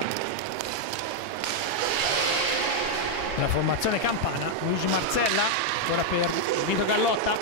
La formazione campana, Luigi Marcella, ora per Vito Gallotta,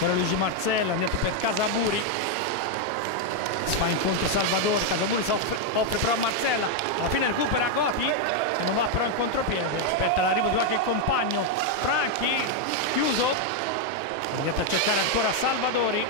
ora Luigi Marcello andato per Casaburi si fa incontro Salvador Casaburi offre, offre però a Marcella alla fine recupera Goti che non va però in contropiede aspetta l'arrivo di qualche compagno. Franchi chiuso. Riesce a cercare ancora Salvadori.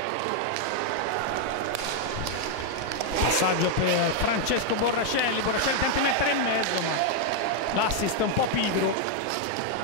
Passaggio per Francesco Borracelli Borracelli tenta di mettere in mezzo ma l'assist è un po' pigro.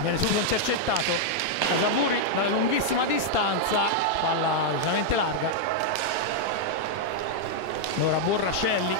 Viene subito intercettato. Casaburi dalla lunghissima distanza. Palla decisamente larga. Allora Borrascelli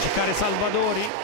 cercare Salvadori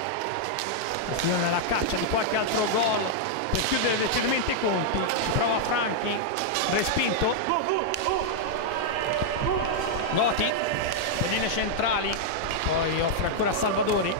Castiglione nella caccia di qualche altro gol per chiudere decisamente i conti. Si prova Franchi respinto. Goti pedine centrali poi offre ancora a Salvadori.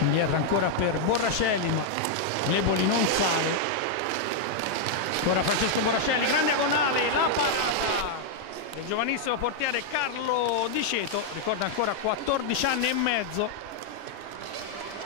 Indietro ancora per Borrascelli ma Leboli non sale. Ancora Francesco Borrascelli grande diagonale la parata del giovanissimo portiere Carlo Di Ceto. Ricorda ancora 14 anni e mezzo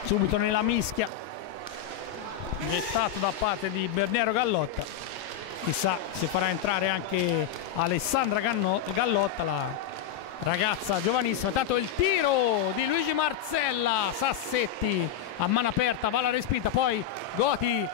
subito nella mischia gettato da parte di Berniero Gallotta chissà se farà entrare anche Alessandra Gallotta la ragazza giovanissima tanto il tiro di Luigi Marzella Sassetti a mano aperta va la respinta poi Goti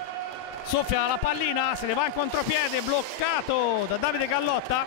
soffia la pallina se ne va in contropiede bloccato da Davide Gallotta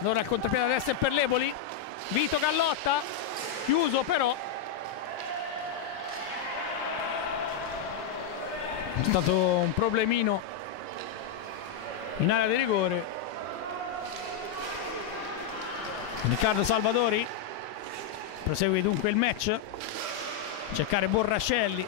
allora il contropiede adesso è per l'Eboli. Vito Gallotta. Chiuso però. È stato un problemino in area di rigore. Riccardo Salvadori. Prosegue dunque il match. Cercare Borrascelli.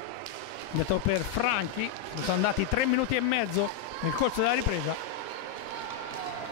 Andato per Franchi. Sono andati tre minuti e mezzo nel corso della ripresa.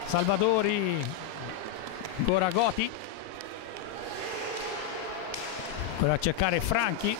Salvadori ancora Goti per a cercare Franchi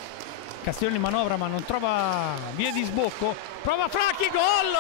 Castiglioni manovra ma non trova via di sbocco. Prova Franchi gol!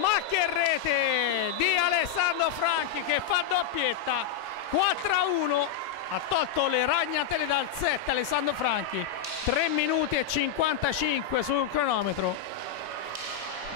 Ma che rete! Di Alessandro Franchi che fa doppietta. 4 a 1 ha tolto le ragnatele dal set Alessandro Franchi. 3 minuti e 55 sul cronometro.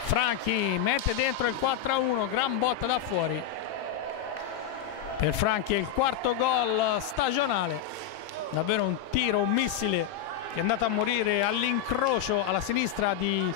Franchi mette dentro il 4 a 1 gran botta da fuori. Per Franchi è il quarto gol stagionale. Davvero un tiro, un missile che è andato a morire all'incrocio alla sinistra di,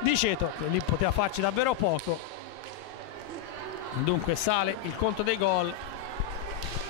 di Ceto che lì poteva farci davvero poco. Dunque sale il conto dei gol.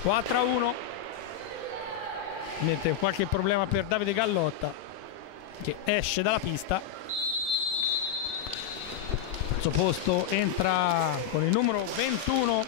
4 a 1 mentre qualche problema per Davide Gallotta che esce dalla pista. Al suo posto entra con il numero 21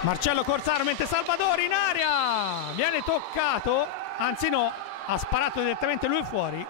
Marcello Corsaro mentre Salvadori in aria viene toccato anzi no ha sparato direttamente lui fuori.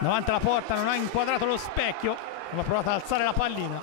Davanti alla porta non ha inquadrato lo specchio ha provato ad alzare la pallina.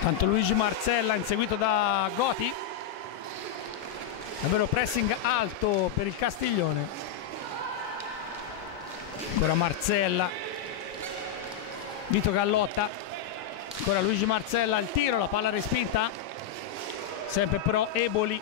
Tanto Luigi Marcella inseguito da Goti. Davvero pressing alto per il Castiglione. Ancora Marcella Vito Gallotta. Ancora Luigi Marcella il tiro la palla respinta. Sempre però Eboli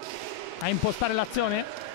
a impostare l'azione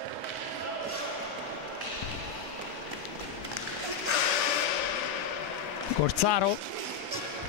Corsaro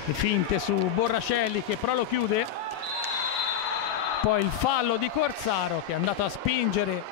le finte su Borrascelli che però lo chiude. Poi il fallo di Corsaro che è andato a spingere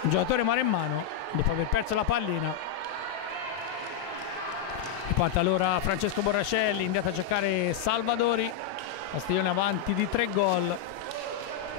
un giocatore maremmano dopo aver perso la pallina. Parte allora Francesco Borrascelli, andato a cercare Salvadori, Castiglione avanti di tre gol,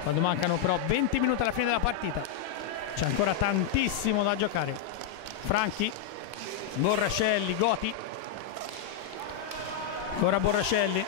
quando mancano però 20 minuti alla fine della partita. C'è ancora tantissimo da giocare. Franchi, Borrascelli, Goti, ancora Borrascelli,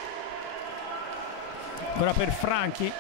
ancora per Franchi.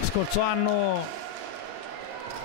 Scorso anno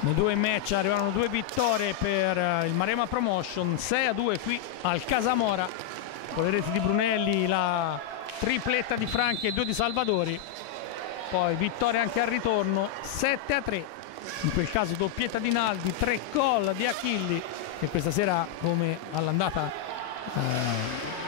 nei due match arrivano due vittorie per eh, il Marema Promotion 6 a 2 qui al Casamora. Con le reti di Brunelli la tripletta di Franchi e due di Salvadori. Poi vittoria anche al ritorno 7 a 3 in quel caso doppietta di Naldi 3 gol di Achilli. Che questa sera come all'andata eh,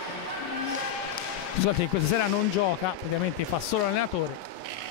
scusate questa sera non gioca praticamente fa solo l'allenatore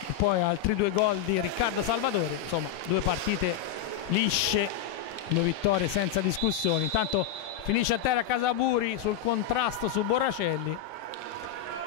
e poi altri due gol di Riccardo Salvadori insomma due partite lisce, due vittorie senza discussioni. Intanto finisce a terra Casaburi sul contrasto su Borracelli.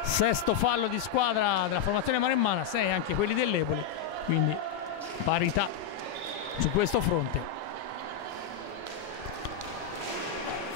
sesto fallo di squadra della formazione maremmana, 6 anche quelli dell'Eboli, quindi parità su questo fronte.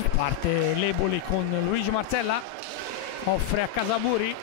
E parte l'Eboli con Luigi Marcella, offre a Casaburi,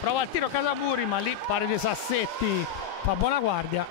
prova il tiro Casaburi ma lì pare dei Sassetti, fa buona guardia.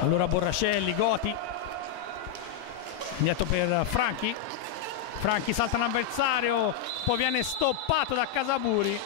Allora Borracelli, Goti, indietro per Franchi, Franchi salta un avversario, poi viene stoppato da Casaburi,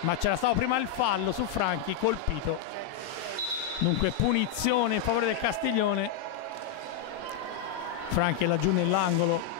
ma c'era stato prima il fallo su Franchi, colpito. Dunque punizione in favore del Castiglione. Franchi laggiù nell'angolo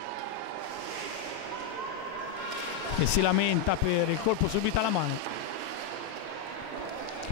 e si lamenta per il colpo subito alla mano.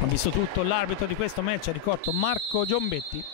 Ha visto tutto l'arbitro di questo match, ricordo Marco Giombetti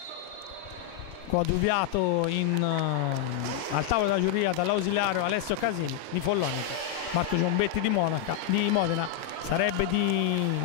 coadiuviato in, uh, al tavolo della giuria dall'ausiliario Alessio Casini di Follonica, Marco Giombetti di, Monaca, di Modena, sarebbe di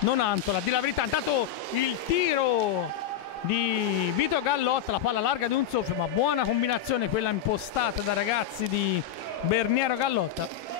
Nonantola, di la verità, intanto il tiro di Vito Gallotta, la palla larga di un soffio, ma buona combinazione quella impostata dai ragazzi di Berniero Gallotta.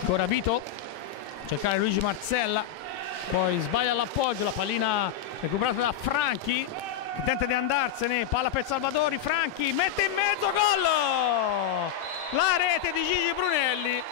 Ancora Vito, cercare Luigi Marzella, poi sbaglia l'appoggio, la pallina recuperata da Franchi, tenta di andarsene, palla per Salvatori, Franchi mette in mezzo, gol! La rete di Gigi Brunelli,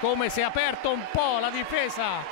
come si è aperto un po' la difesa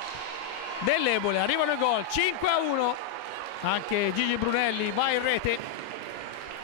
dell'Ebole, arrivano i gol, 5 a 1, anche Gigi Brunelli va in rete,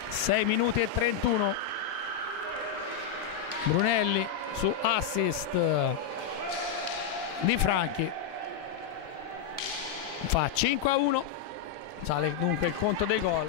6 minuti e 31, Brunelli su assist di Franchi, fa 5 a 1 sale dunque il conto dei gol.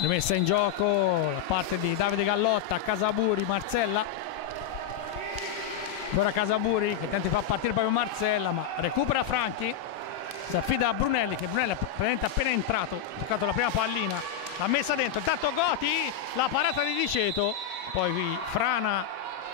Rimessa in gioco da parte di Davide Gallotta Casaburi, Marcella ancora Casaburi che tenta di far partire proprio Marcella ma recupera Franchi. Si affida a Brunelli che Brunelli è appena entrato ha toccato la prima pallina. L'ha messa dentro. Intanto Goti la parata di Diceto poi frana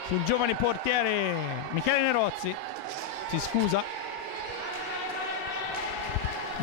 sul giovane portiere Michele Nerozzi. Si scusa.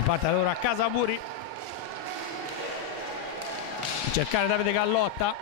Parte allora a Casaburi. Cercare Davide Gallotta.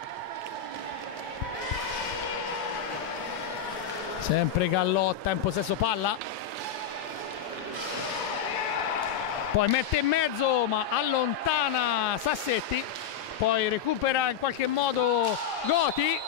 Sempre Gallotta in possesso palla. Poi mette in mezzo ma allontana Sassetti poi recupera in qualche modo Goti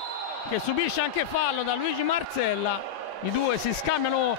che subisce anche fallo da Luigi Marzella i due si scambiano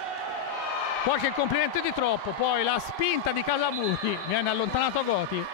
qualche complimento di troppo poi la spinta di Casaburi viene allontanato Goti.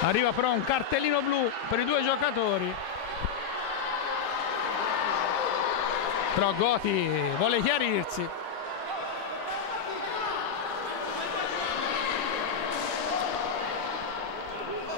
Arriva però un cartellino blu per i due giocatori. Però Goti vuole chiarirsi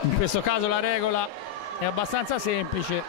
in questo caso la regola è abbastanza semplice.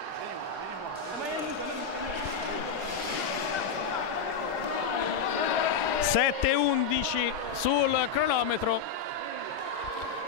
7-11 sul cronometro.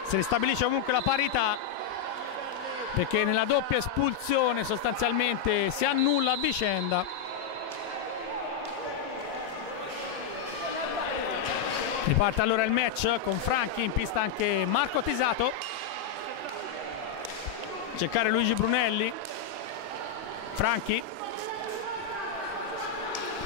Si ristabilisce comunque la parità perché nella doppia espulsione sostanzialmente si annulla a vicenda. Riparte allora il match con Franchi in pista anche Marco Tisato cercare Luigi Brunelli. Franchi.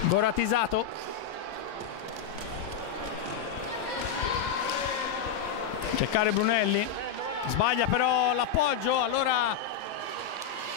Gora Tisato cercare Brunelli. Sbaglia però l'appoggio allora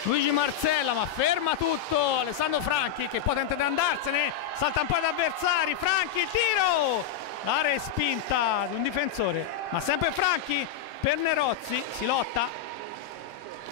Luigi Marcella ma ferma tutto. Alessandro Franchi che può tentare di andarsene. Salta un po' ad avversari. Franchi tiro! La respinta di un difensore ma sempre Franchi per Nerozzi. Si lotta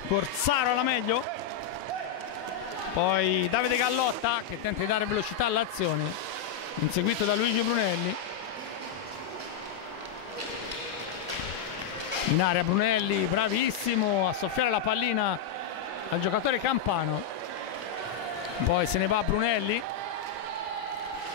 Corsaro alla meglio. Poi Davide Gallotta che tenta di dare velocità all'azione inseguito da Luigi Brunelli. In area Brunelli bravissimo a soffiare la pallina al giocatore Campano. Poi se ne va Brunelli.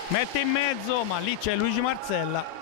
Mette in mezzo ma lì c'è Luigi Marcella.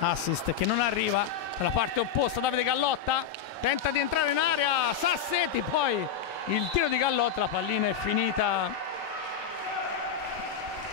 Assist che non arriva dalla parte opposta Davide Gallotta tenta di entrare in area Sassetti poi il tiro di Gallotta la pallina è finita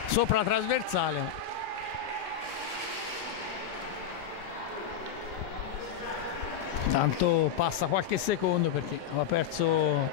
sopra la trasversale. Tanto passa qualche secondo perché aveva perso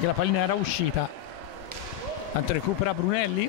che la pallina era uscita. Tanto recupera Brunelli.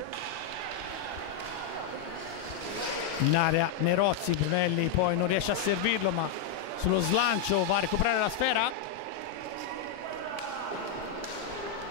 In area Nerozzi Brunelli poi non riesce a servirlo ma sullo slancio va a recuperare la sfera.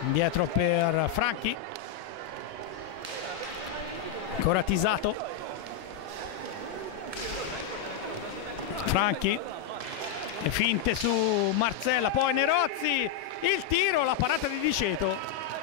Indietro per Franchi. Ancora Tisato. Franchi. E finte su Marcella poi Nerozzi. Il tiro la parata di Diceto.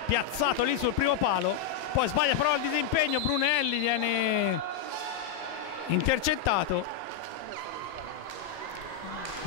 Piazzato lì sul primo palo. Poi sbaglia però il disimpegno. Brunelli viene intercettato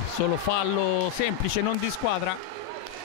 solo fallo semplice non di squadra.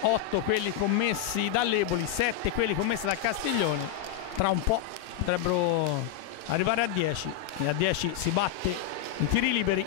8 quelli commessi dall'Eboli 7 quelli commessi dal Castiglione. Tra un po' potrebbero arrivare a 10 e a 10 si batte in tiri liberi.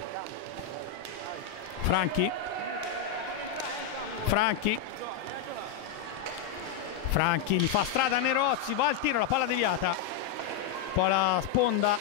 Franchi. Franchi. Franchi gli fa strada Nerozzi va al tiro la palla deviata. Poi la sponda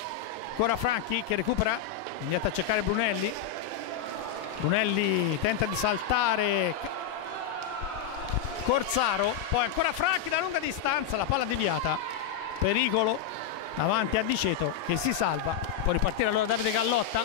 ancora Franchi che recupera. Indietro a cercare Brunelli Brunelli tenta di saltare. Corsaro poi ancora Franchi da lunga distanza la palla deviata. Pericolo davanti a Diceto che si salva. Può ripartire allora Davide Gallotta.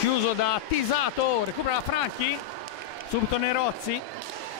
Chiuso da Tisato recupera Franchi. Subito Nerozzi.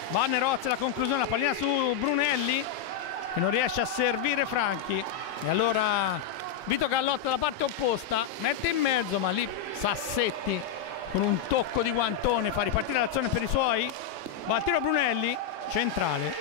Va Nerozzi la conclusione la pallina su Brunelli che non riesce a servire Franchi. E allora Vito Gallotta dalla parte opposta mette in mezzo ma lì Sassetti con un tocco di guantone fa ripartire l'azione per i suoi. Va al tiro Brunelli centrale.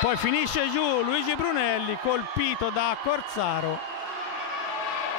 Poi finisce giù Luigi Brunelli colpito da Corsaro.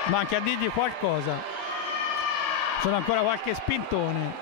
Ma anche a dirgli qualcosa. Sono ancora qualche spintone.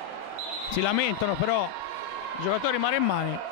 Si lamentano però i giocatori maremmani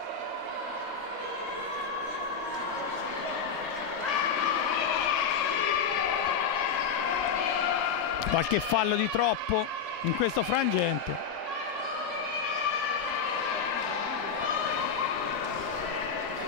qualche fallo di troppo in questo frangente.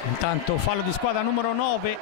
Intanto fallo di squadra numero 9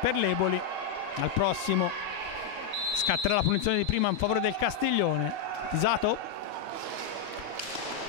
per l'Eboli. Al prossimo scatterà la punizione di prima in favore del Castiglione. Tisato.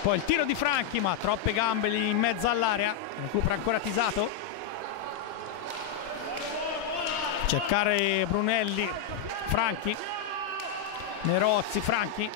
Poi il tiro di Franchi ma troppe gambe lì in mezzo all'area. Recupera ancora Tisato. Cercare Brunelli. Franchi Nerozzi, Franchi.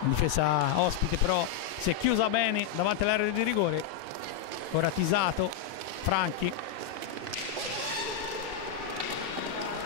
Difesa ospite però si è chiusa bene davanti all'area di rigore. Ora Tisato Franchi.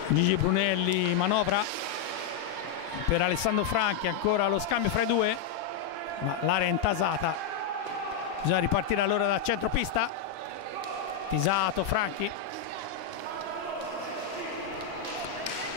Gigi Brunelli manovra per Alessandro Franchi ancora lo scambio fra i due ma l'area è intasata. Bisogna ripartire allora da centropista. Tisato Franchi.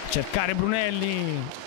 Cercare Brunelli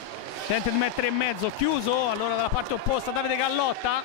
tenta di mettere in mezzo chiuso allora dalla parte opposta Davide Gallotta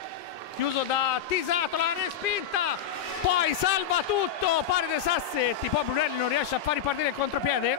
chiuso da Tisato la respinta poi salva tutto pare dei Sassetti poi Brunelli non riesce a far ripartire il contropiede.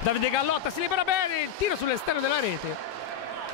Davide Gallotta si libera bene tiro sull'esterno della rete.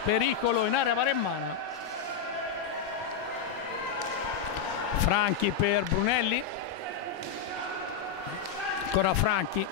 Pericolo in area maremmana Franchi per Brunelli. Ancora Franchi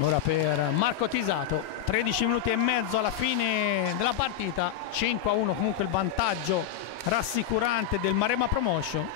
ora per Marco Tisato 13 minuti e mezzo alla fine della partita 5 a 1 comunque il vantaggio rassicurante del Marema Promotion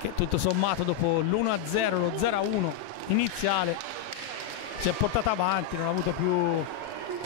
che tutto sommato dopo l'1 a 0 lo 0 a 1 iniziale si è portata avanti non ha avuto più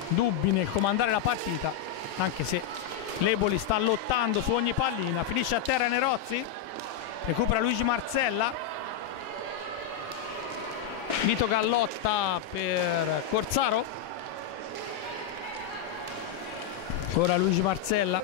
dubbi nel comandare la partita anche se l'Eboli sta lottando su ogni pallina finisce a terra Nerozzi recupera Luigi Marzella Vito Gallotta per Corsaro. Ora Luigi Marzella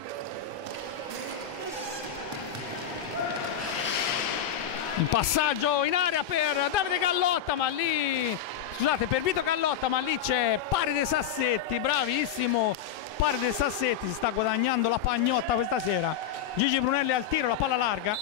il passaggio in area per Davide Gallotta ma lì scusate per Vito Gallotta ma lì c'è Pari dei Sassetti bravissimo Pari dei Sassetti si sta guadagnando la pagnotta questa sera. Gigi Brunelli al tiro la palla larga.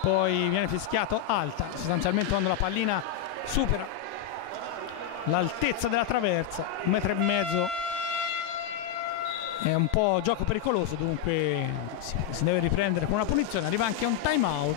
Poi viene fischiato alta sostanzialmente quando la pallina supera l'altezza della traversa un metro e mezzo. È un po' gioco pericoloso dunque si, si deve riprendere con una punizione. Arriva anche un time out.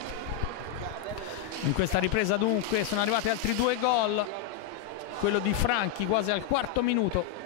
In questa ripresa dunque sono arrivati altri due gol. Quello di Franchi quasi al quarto minuto.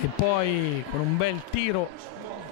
E poi con un bel tiro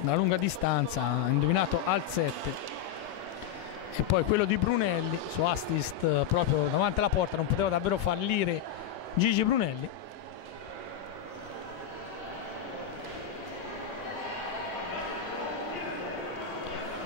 da lunga distanza ha indovinato al 7 e poi quello di Brunelli su assist proprio davanti alla porta non poteva davvero fallire Gigi Brunelli.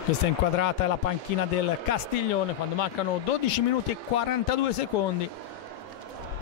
Questa è inquadrata la panchina del Castiglione quando mancano 12 minuti e 42 secondi.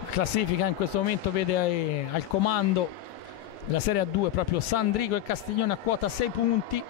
La classifica in questo momento vede eh, al comando della Serie A2 proprio Sandrigo e Castiglione a quota 6 punti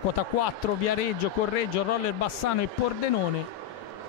quota 4 Viareggio, Correggio, Roller Bassano e Pordenone.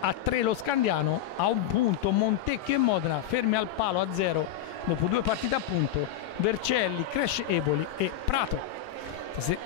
A 3 lo Scandiano a un punto Montecchio e Modena fermi al palo a 0 dopo due partite a punto Vercelli, Cresce Eboli e Prato. In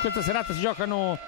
questa serata si giocano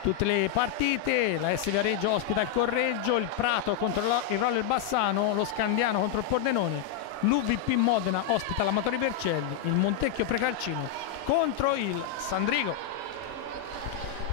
tutte le partite. La S Viareggio ospita il Correggio il Prato contro il Roller Bassano lo Scandiano contro il Pordenone. l'UVP Modena ospita l'Amatori Vercelli il Montecchio Precalcino contro il Sandrigo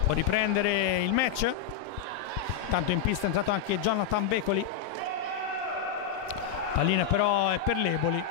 può riprendere il match. Tanto in pista è entrato anche Jonathan Becoli pallina però è per l'Eboli.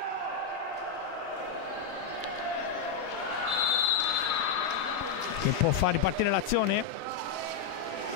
Che può far ripartire l'azione.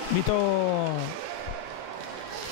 Vito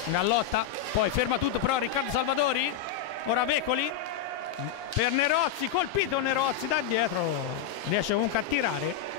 Gallotta. Poi ferma tutto però Riccardo Salvadori. Ora Becoli per Nerozzi colpito Nerozzi da dietro. Riesce comunque a tirare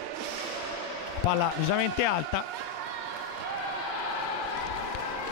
palla decisamente alta.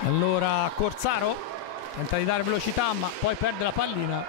Allora Corsaro tenta di dare velocità ma poi perde la pallina.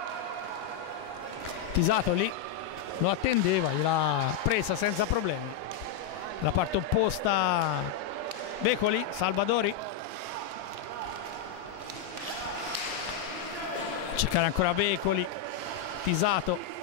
Tisato lì lo attendeva gliel'ha presa senza problemi. La parte opposta Becoli Salvadori. Cercare ancora Becoli Tisato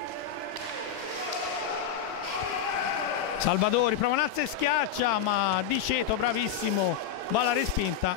Salvadori prova Nazza e schiaccia ma Di Ceto bravissimo va la respinta.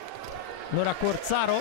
Allora Corzaro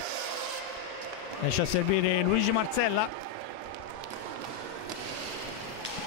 riesce a servire Luigi Marzella.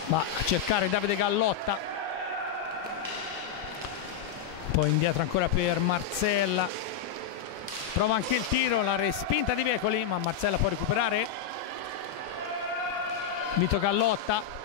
Va a cercare Davide Gallotta. Poi indietro ancora per Marzella. Prova anche il tiro la respinta di Vecoli ma Marzella può recuperare. Vito Gallotta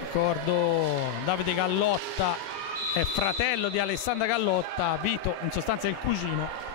ricordo Davide Gallotta è fratello di Alessandra Gallotta Vito in sostanza è il cugino.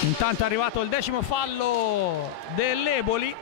Intanto è arrivato il decimo fallo dell'Eboli.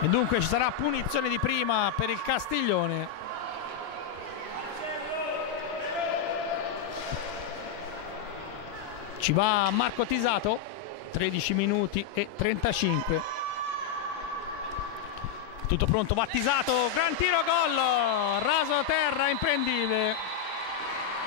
E dunque ci sarà punizione di prima per il Castiglione ci va Marco Tisato 13 minuti e 35 tutto pronto va Tisato gran tiro gol raso terra imprendibile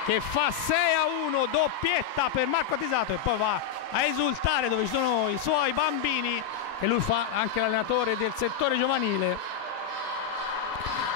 che fa 6 a 1 doppietta per Marco Tisato e poi va a esultare dove ci sono i suoi bambini che lui fa anche l'allenatore del settore giovanile.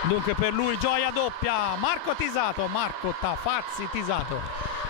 Dunque per lui gioia doppia Marco Tisato Marco Tafazzi Tisato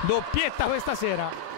doppietta questa sera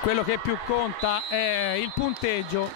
quello che più conta è il punteggio.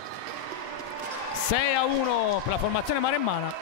6 a 1 per la formazione maremmana.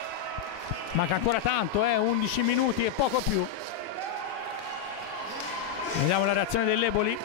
Manca ancora tanto eh? 11 minuti e poco più. Vediamo la reazione dell'Eboli.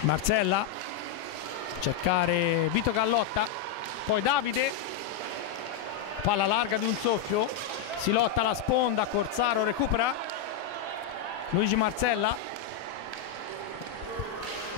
Marcella cercare Vito Gallotta poi Davide. Palla larga di un soffio. Si lotta la sponda Corsaro recupera. Luigi Marcella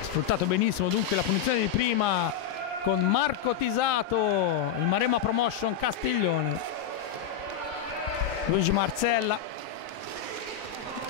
sfruttato benissimo dunque la punizione di prima con Marco Tisato il Marema Promotion Castiglione. Luigi Marcella.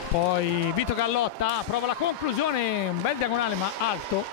Poi Vito Gallotta ah, prova la conclusione un bel diagonale ma alto.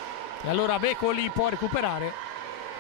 E allora Becoli può recuperare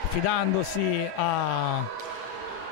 fidandosi a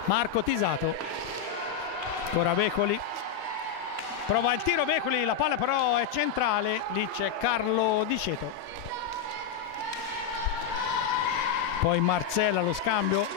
Marco Tisato. Ancora Becoli prova il tiro Becoli la palla però è centrale lì c'è Carlo Di Ceto poi Marcella lo scambio.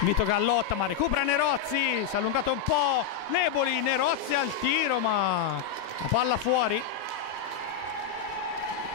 Vito Gallotta ma recupera Nerozzi. Si è allungato un po' Neboli Nerozzi al tiro ma la palla fuori.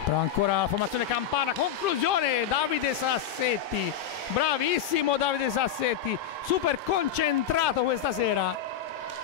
Però ancora la formazione campana conclusione Davide Sassetti. Bravissimo Davide Sassetti super concentrato questa sera.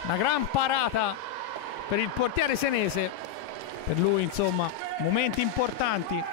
Una gran parata per il portiere senese. Per lui insomma momenti importanti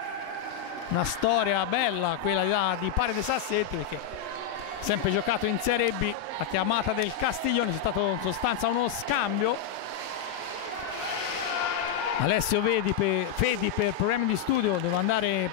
una storia bella quella di Pare de Sassetti perché sempre giocato in Serie B la chiamata del Castiglione c'è stato in sostanza uno scambio. Alessio Vedi per, Fedi per problemi di studio deve andare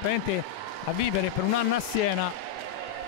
a vivere per un anno a Siena.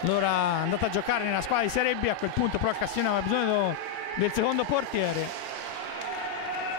Allora è andato a giocare nella squadra di Serie B a quel punto però Castiglione aveva bisogno del secondo portiere.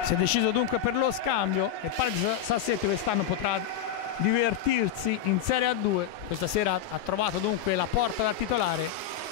Si è deciso dunque per lo scambio e pare di Sassetti quest'anno potrà divertirsi in Serie A2 questa sera ha trovato dunque la porta da titolare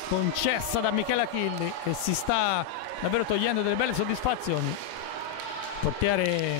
concessa da Michele Achilli e si sta davvero togliendo delle belle soddisfazioni. Portiere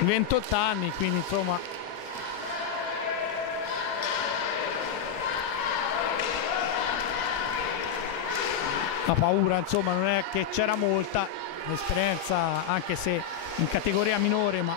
28 anni quindi insomma la paura insomma non è che c'era molta l'esperienza anche se in categoria minore ma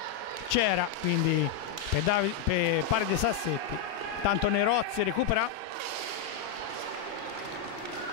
c'era quindi per, David, per pari dei Sassetti tanto Nerozzi recupera.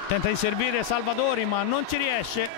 Tenta di servire Salvadori ma non ci riesce.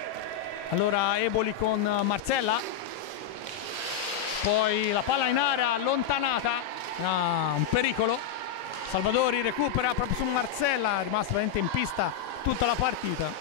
Allora Eboli con Marcella. Poi la palla in area allontanata. Ah, un pericolo. Salvadori recupera proprio su Marcella rimasta veramente in pista tutta la partita.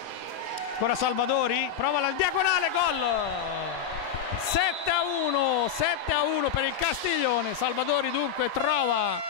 Ancora Salvadori prova la diagonale gol 7 a 1 7 a 1 per il Castiglione. Salvadori dunque trova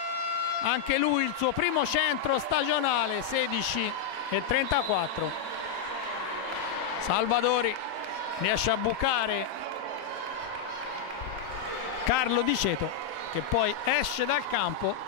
anche lui il suo primo centro stagionale 16 e 34 Salvadori riesce a bucare Carlo Di Ceto che poi esce dal campo.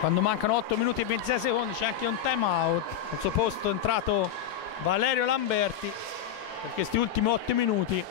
Quando mancano 8 minuti e 26 secondi c'è anche un time out. Al suo posto è entrato Valerio Lamberti per questi ultimi 8 minuti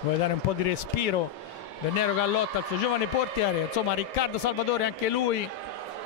vuole dare un po' di respiro. Vernero Gallotta al suo giovane portiere. Insomma Riccardo Salvatore anche lui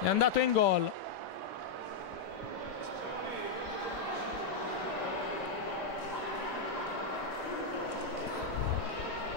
è andato in gol.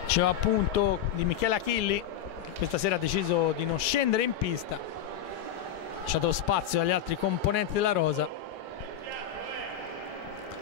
C'è appunto di Michele Achilli che questa sera ha deciso di non scendere in pista. Lasciato spazio agli altri componenti della rosa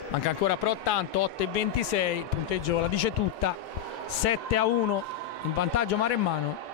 manca ancora però tanto 8 e 26 il punteggio la dice tutta. 7 a 1 in vantaggio Maremmano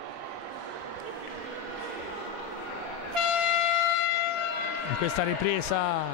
in questa ripresa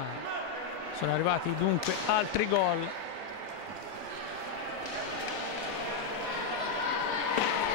sono arrivati dunque altri gol.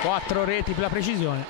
Quattro reti per la precisione.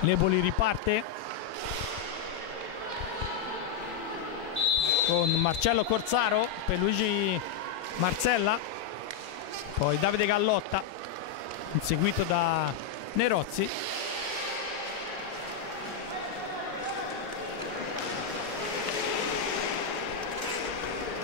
Leboli riparte con Marcello Corzaro per Luigi Marcella poi Davide Gallotta inseguito da Nerozzi.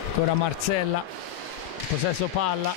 Ancora Marcella possesso palla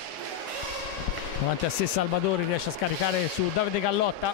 davanti a sé Salvadori riesce a scaricare su Davide Gallotta.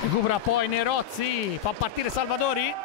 Recupera poi Nerozzi fa partire Salvadori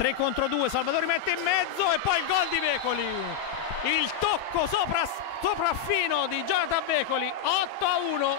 3 contro 2 Salvadori mette in mezzo e poi il gol di Vecoli. Il tocco sopra, sopraffino di Jonathan Vecoli 8 a 1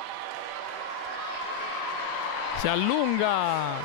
si allunga.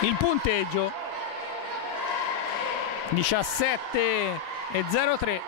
Il punteggio 17 e 03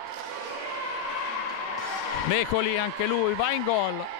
Vecoli anche lui va in gol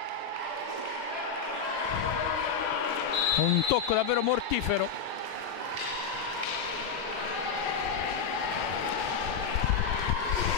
un tocco davvero mortifero.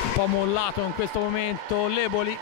Un po' mollato in questo momento Leboli.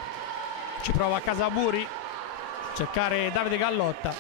Ci prova a Casaburi. Cercare Davide Gallotta.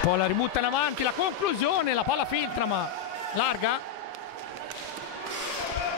Poi la ributta in avanti la conclusione la palla filtra ma larga.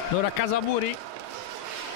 Allora Casaburi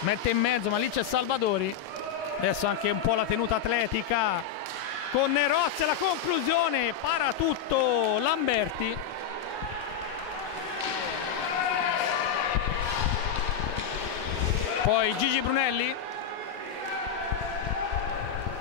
mette in mezzo ma lì c'è Salvadori. Adesso anche un po' la tenuta atletica con Nerozzi alla conclusione para tutto Lamberti. Poi Gigi Brunelli.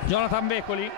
Jonathan Becoli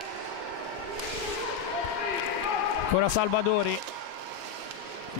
ancora Salvadori.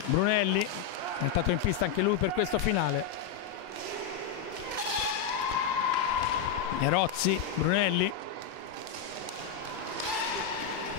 Brunelli. È stato in pista anche lui per questo finale. Nerozzi Brunelli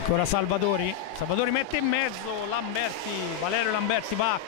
ancora Salvadori Salvadori mette in mezzo Lamberti Valerio Lamberti va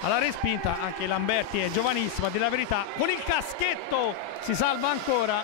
alla respinta anche Lamberti è giovanissima di la verità. Con il caschetto si salva ancora.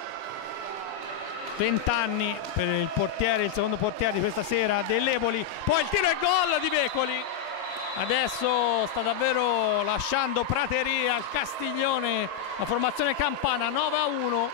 20 anni per il portiere il secondo portiere di questa sera dell'Evoli. Poi il tiro e gol di Vecoli. Adesso sta davvero lasciando prateria al Castiglione. La formazione campana 9 a 1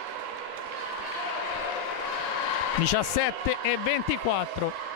17 e 24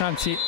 anzi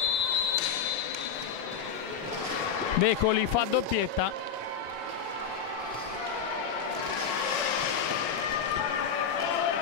Becoli fa doppietta.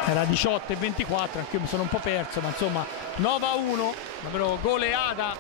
Era 18 e 24 anch'io mi sono un po' perso ma insomma 9 a 1 davvero goleata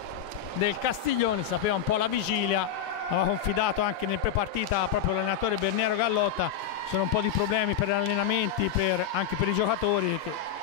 del Castiglione sapeva un po' la vigilia aveva confidato anche nel prepartita proprio l'allenatore Berniero Gallotta. Sono un po' di problemi per gli allenamenti per, anche per i giocatori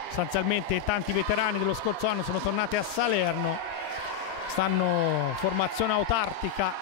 sostanzialmente tanti veterani dello scorso anno sono tornati a Salerno. Stanno formazione autartica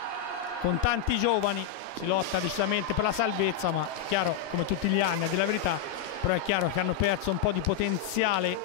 con tanti giovani. Si lotta decisamente per la salvezza ma chiaro come tutti gli anni a dire la verità però è chiaro che hanno perso un po' di potenziale.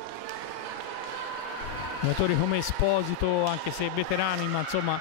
Giocatori come Esposito anche se veterani ma insomma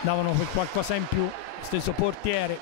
davano qualcosa in più. Stesso portiere.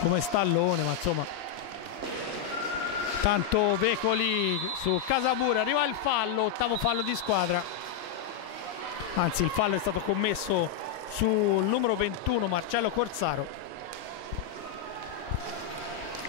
Come Stallone ma insomma tanto Vecoli su Casabure arriva il fallo ottavo fallo di squadra. Anzi il fallo è stato commesso sul numero 21 Marcello Corsaro.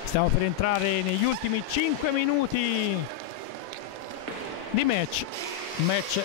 Stiamo per entrare negli ultimi 5 minuti di match. Un match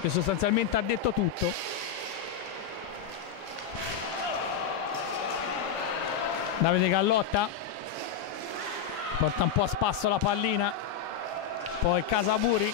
che sostanzialmente ha detto tutto. Davide Gallotta porta un po' a spasso la pallina. Poi Casaburi.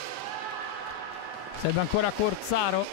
Serve ancora Corzaro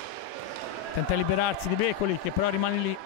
tenta di liberarsi di Becoli che però rimane lì.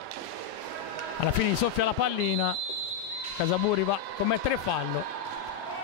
Alla fine soffia la pallina. Casaburi va a commettere fallo.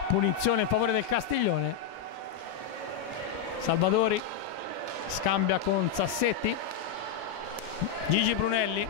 Punizione in favore del Castiglione. Salvadori scambia con Sassetti. Gigi Brunelli.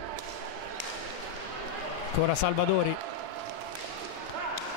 Ancora Salvadori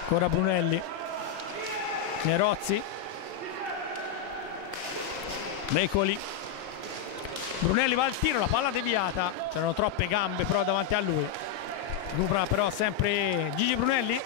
ancora Brunelli. Nerozzi. Becoli Brunelli va al tiro la palla deviata. C'erano troppe gambe però davanti a lui. Recupera però sempre Gigi Brunelli.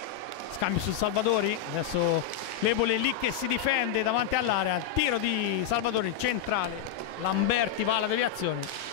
Scambio su Salvadori. Adesso Lebole lì che si difende davanti all'area. Tiro di Salvadori centrale. Lamberti va alla deviazione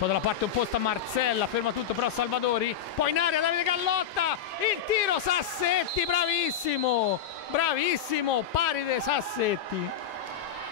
poi dalla parte opposta Marcella ferma tutto però Salvadori poi in area Davide Gallotta il tiro Sassetti bravissimo bravissimo Paride Sassetti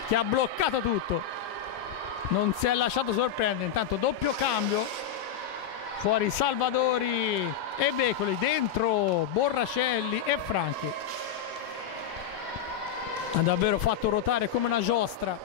che ha bloccato tutto. Non si è lasciato sorprendere intanto doppio cambio fuori Salvadori e Becoli dentro Borracelli e Franchi. Ha davvero fatto ruotare come una giostra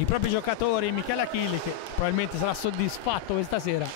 i propri giocatori Michele Achilli che probabilmente sarà soddisfatto questa sera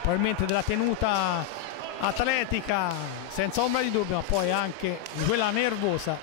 probabilmente della tenuta atletica senza ombra di dubbio ma poi anche quella nervosa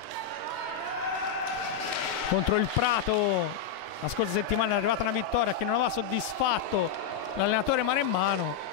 contro il Prato. La scorsa settimana è arrivata una vittoria che non aveva soddisfatto l'allenatore Maremmano.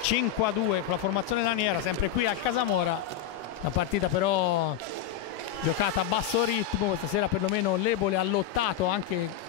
5 a 2 con la formazione laniera sempre qui a Casamora. La partita però giocata a basso ritmo questa sera perlomeno l'Ebole ha lottato anche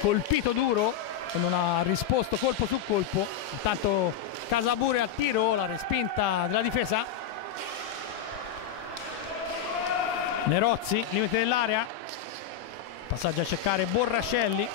colpito duro e non ha risposto colpo su colpo. Intanto Casabure a tiro la respinta della difesa. Nerozzi limite dell'area. Passaggio a cercare Borrascelli.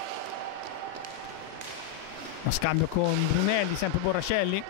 Lo scambio con Brunelli sempre Borrascelli.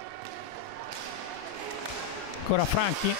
Ancora Franchi.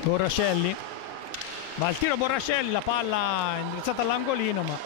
Borrascelli va al tiro Borrascelli la palla indirizzata all'angolino ma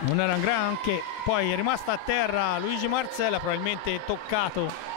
non era un granché poi è rimasta a terra Luigi Marcella probabilmente toccato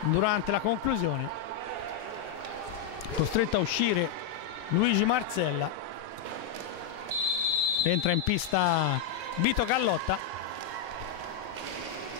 durante la conclusione. Costretto a uscire Luigi Marcella. Entra in pista Vito Gallotta.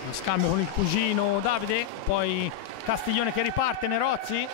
Lo scambio con il cugino Davide poi Castiglione che riparte Nerozzi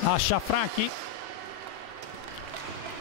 lascia Franchi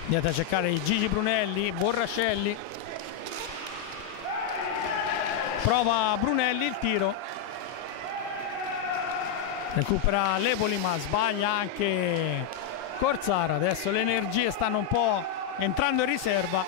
andate a cercare Gigi Brunelli Borrascelli prova Brunelli il tiro. Recupera Leboli ma sbaglia anche Corsara. Adesso le energie stanno un po' entrando in riserva.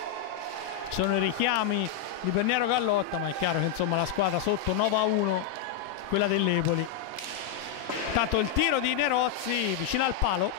Ci sono i richiami di Berniero Gallotta ma è chiaro che insomma la squadra sotto 9 a 1 quella dell'Eboli intanto il tiro di Nerozzi vicino al palo.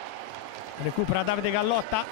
Recupera Davide Gallotta.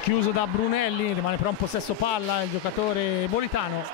Chiuso da Brunelli rimane però un possesso palla il giocatore Bolitano.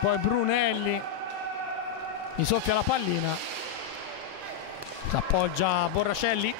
Poi Brunelli gli soffia la pallina. Si appoggia Borracelli.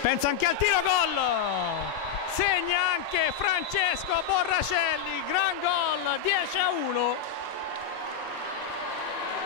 Pensa anche al tiro gol! Segna anche Francesco Borracelli gran gol 10 a 1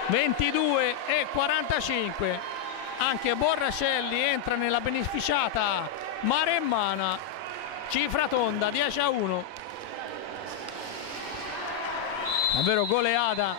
22 e 45 anche Borracelli entra nella beneficiata Maremmana. Cifra tonda 10 a 1 davvero goleata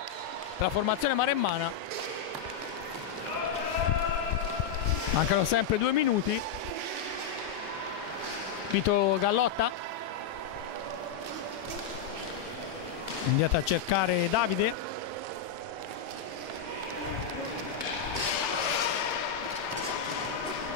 per la formazione maremmana. Mancano sempre due minuti. Vito Gallotta. Andiate a cercare Davide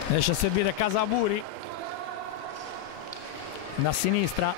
riesce a servire Casaburi. Da sinistra.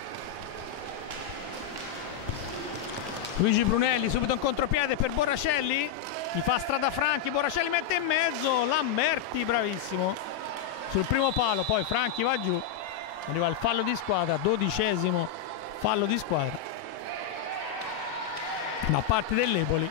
Luigi Brunelli subito un contropiede per Borracelli gli fa strada Franchi Borracelli mette in mezzo. Lamberti bravissimo. Sul primo palo poi Franchi va giù. Arriva il fallo di squadra dodicesimo fallo di squadra. Da parte dell'Eboli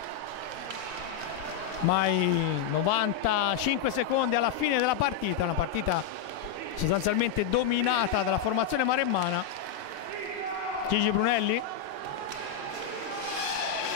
mai 95 secondi alla fine della partita una partita sostanzialmente dominata dalla formazione maremmana. Gigi Brunelli.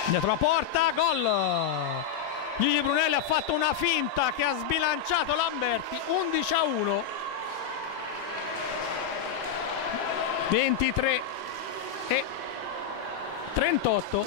Dietro la porta gol. Gigi Brunelli ha fatto una finta che ha sbilanciato Lamberti 11 a 1 23 e 38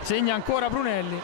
segna ancora Brunelli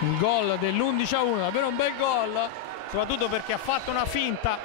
il gol dell'11 a 1 davvero un bel gol. Soprattutto perché ha fatto una finta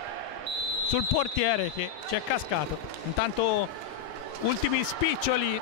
sul portiere che ci è cascato. Intanto ultimi spiccioli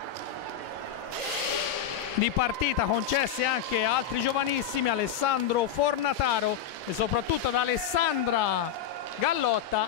di partita concessi anche a altri giovanissimi Alessandro Fornataro e soprattutto ad Alessandra Gallotta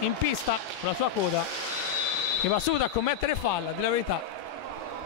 in pista con la sua coda che va subito a commettere falla di la verità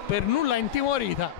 per nulla intimorita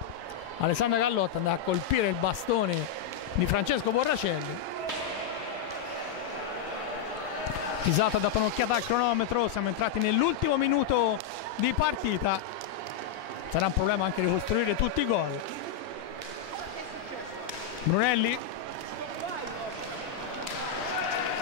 Alessandra Gallotta andrà a colpire il bastone di Francesco Borracelli. Pisato ha dato un'occhiata al cronometro siamo entrati nell'ultimo minuto di partita. Sarà un problema anche ricostruire tutti i gol. Brunelli.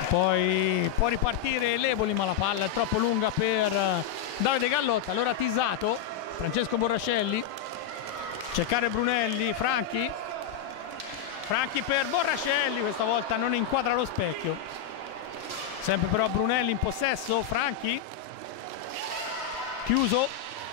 Poi può ripartire l'Eboli ma la palla è troppo lunga per Davide Gallotta allora Tisato Francesco Borracelli cercare Brunelli, Franchi. Franchi per Borracelli questa volta non inquadra lo specchio. Sempre però Brunelli in possesso Franchi. Chiuso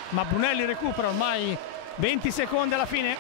ma Brunelli recupera ormai 20 secondi alla fine.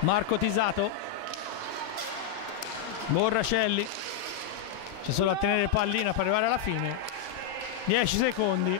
Marco Tisato. Borracelli c'è solo a tenere pallina per arrivare alla fine. 10 secondi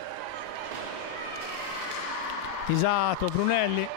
Tisato, Brunelli.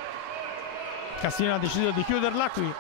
Castiglione ha deciso di chiuderla qui.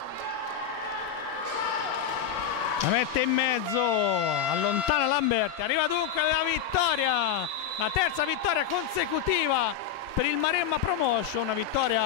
La mette in mezzo allontana Lamberti arriva dunque la vittoria la terza vittoria consecutiva per il Maremma Promotion una vittoria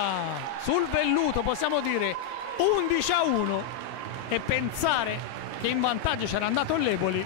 sul velluto possiamo dire 11 a 1 e pensare che in vantaggio c'era andato l'Eboli.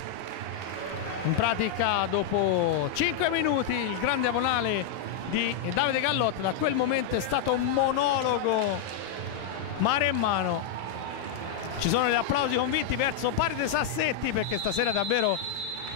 In pratica dopo 5 minuti il grande avonale di Davide Gallotta da quel momento è stato un monologo mare in mano. Ci sono gli applausi convinti verso Paride Sassetti perché stasera davvero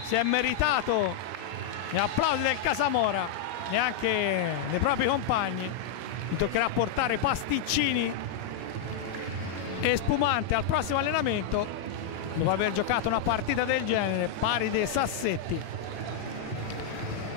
si è meritato. Gli applausi del Casamora e anche dei propri compagni. Mi toccherà portare pasticcini e spumante al prossimo allenamento dopo aver giocato una partita del genere. Paride Sassetti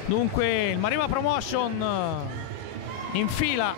dunque il Marima Promotion eh, in fila.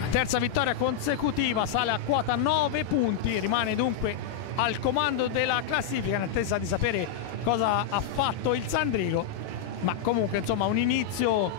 La terza vittoria consecutiva sale a quota 9 punti. Rimane dunque al comando della classifica in attesa di sapere cosa ha fatto il Sandrigo ma comunque insomma un inizio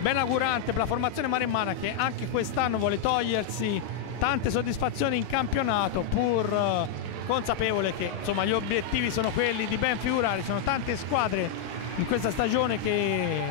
ben augurante per la formazione maremmana che anche quest'anno vuole togliersi tante soddisfazioni in campionato pur eh, consapevole che insomma, gli obiettivi sono quelli di ben figurare, sono tante squadre in questa stagione che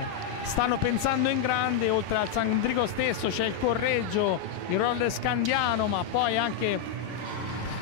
stanno pensando in grande, oltre al Sandrigo stesso c'è il Correggio, il roller Scandiano, ma poi anche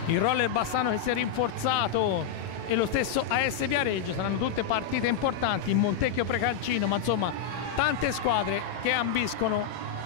il roller Bassano che si è rinforzato e lo stesso AS Viareggio, saranno tutte partite importanti, in Montecchio Precalcino, ma insomma tante squadre che ambiscono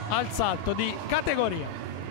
al salto di categoria.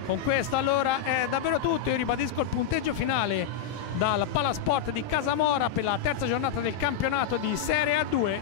Con questo allora è davvero tutto, io ribadisco il punteggio finale dal Palasport di Casamora per la terza giornata del campionato di Serie A2.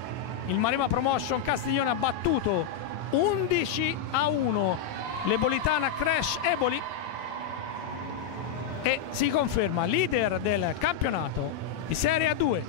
Il Marima Promotion Castiglione ha battuto 11 a 1 l'Ebolitana Crash Eboli e si conferma leader del campionato di Serie A2.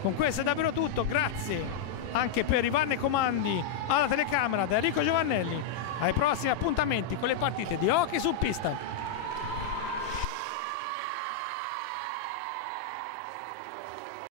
Con questo è davvero tutto, grazie anche per i vari comandi alla telecamera da Enrico Giovannelli. Ai prossimi appuntamenti con le partite di hockey su pista.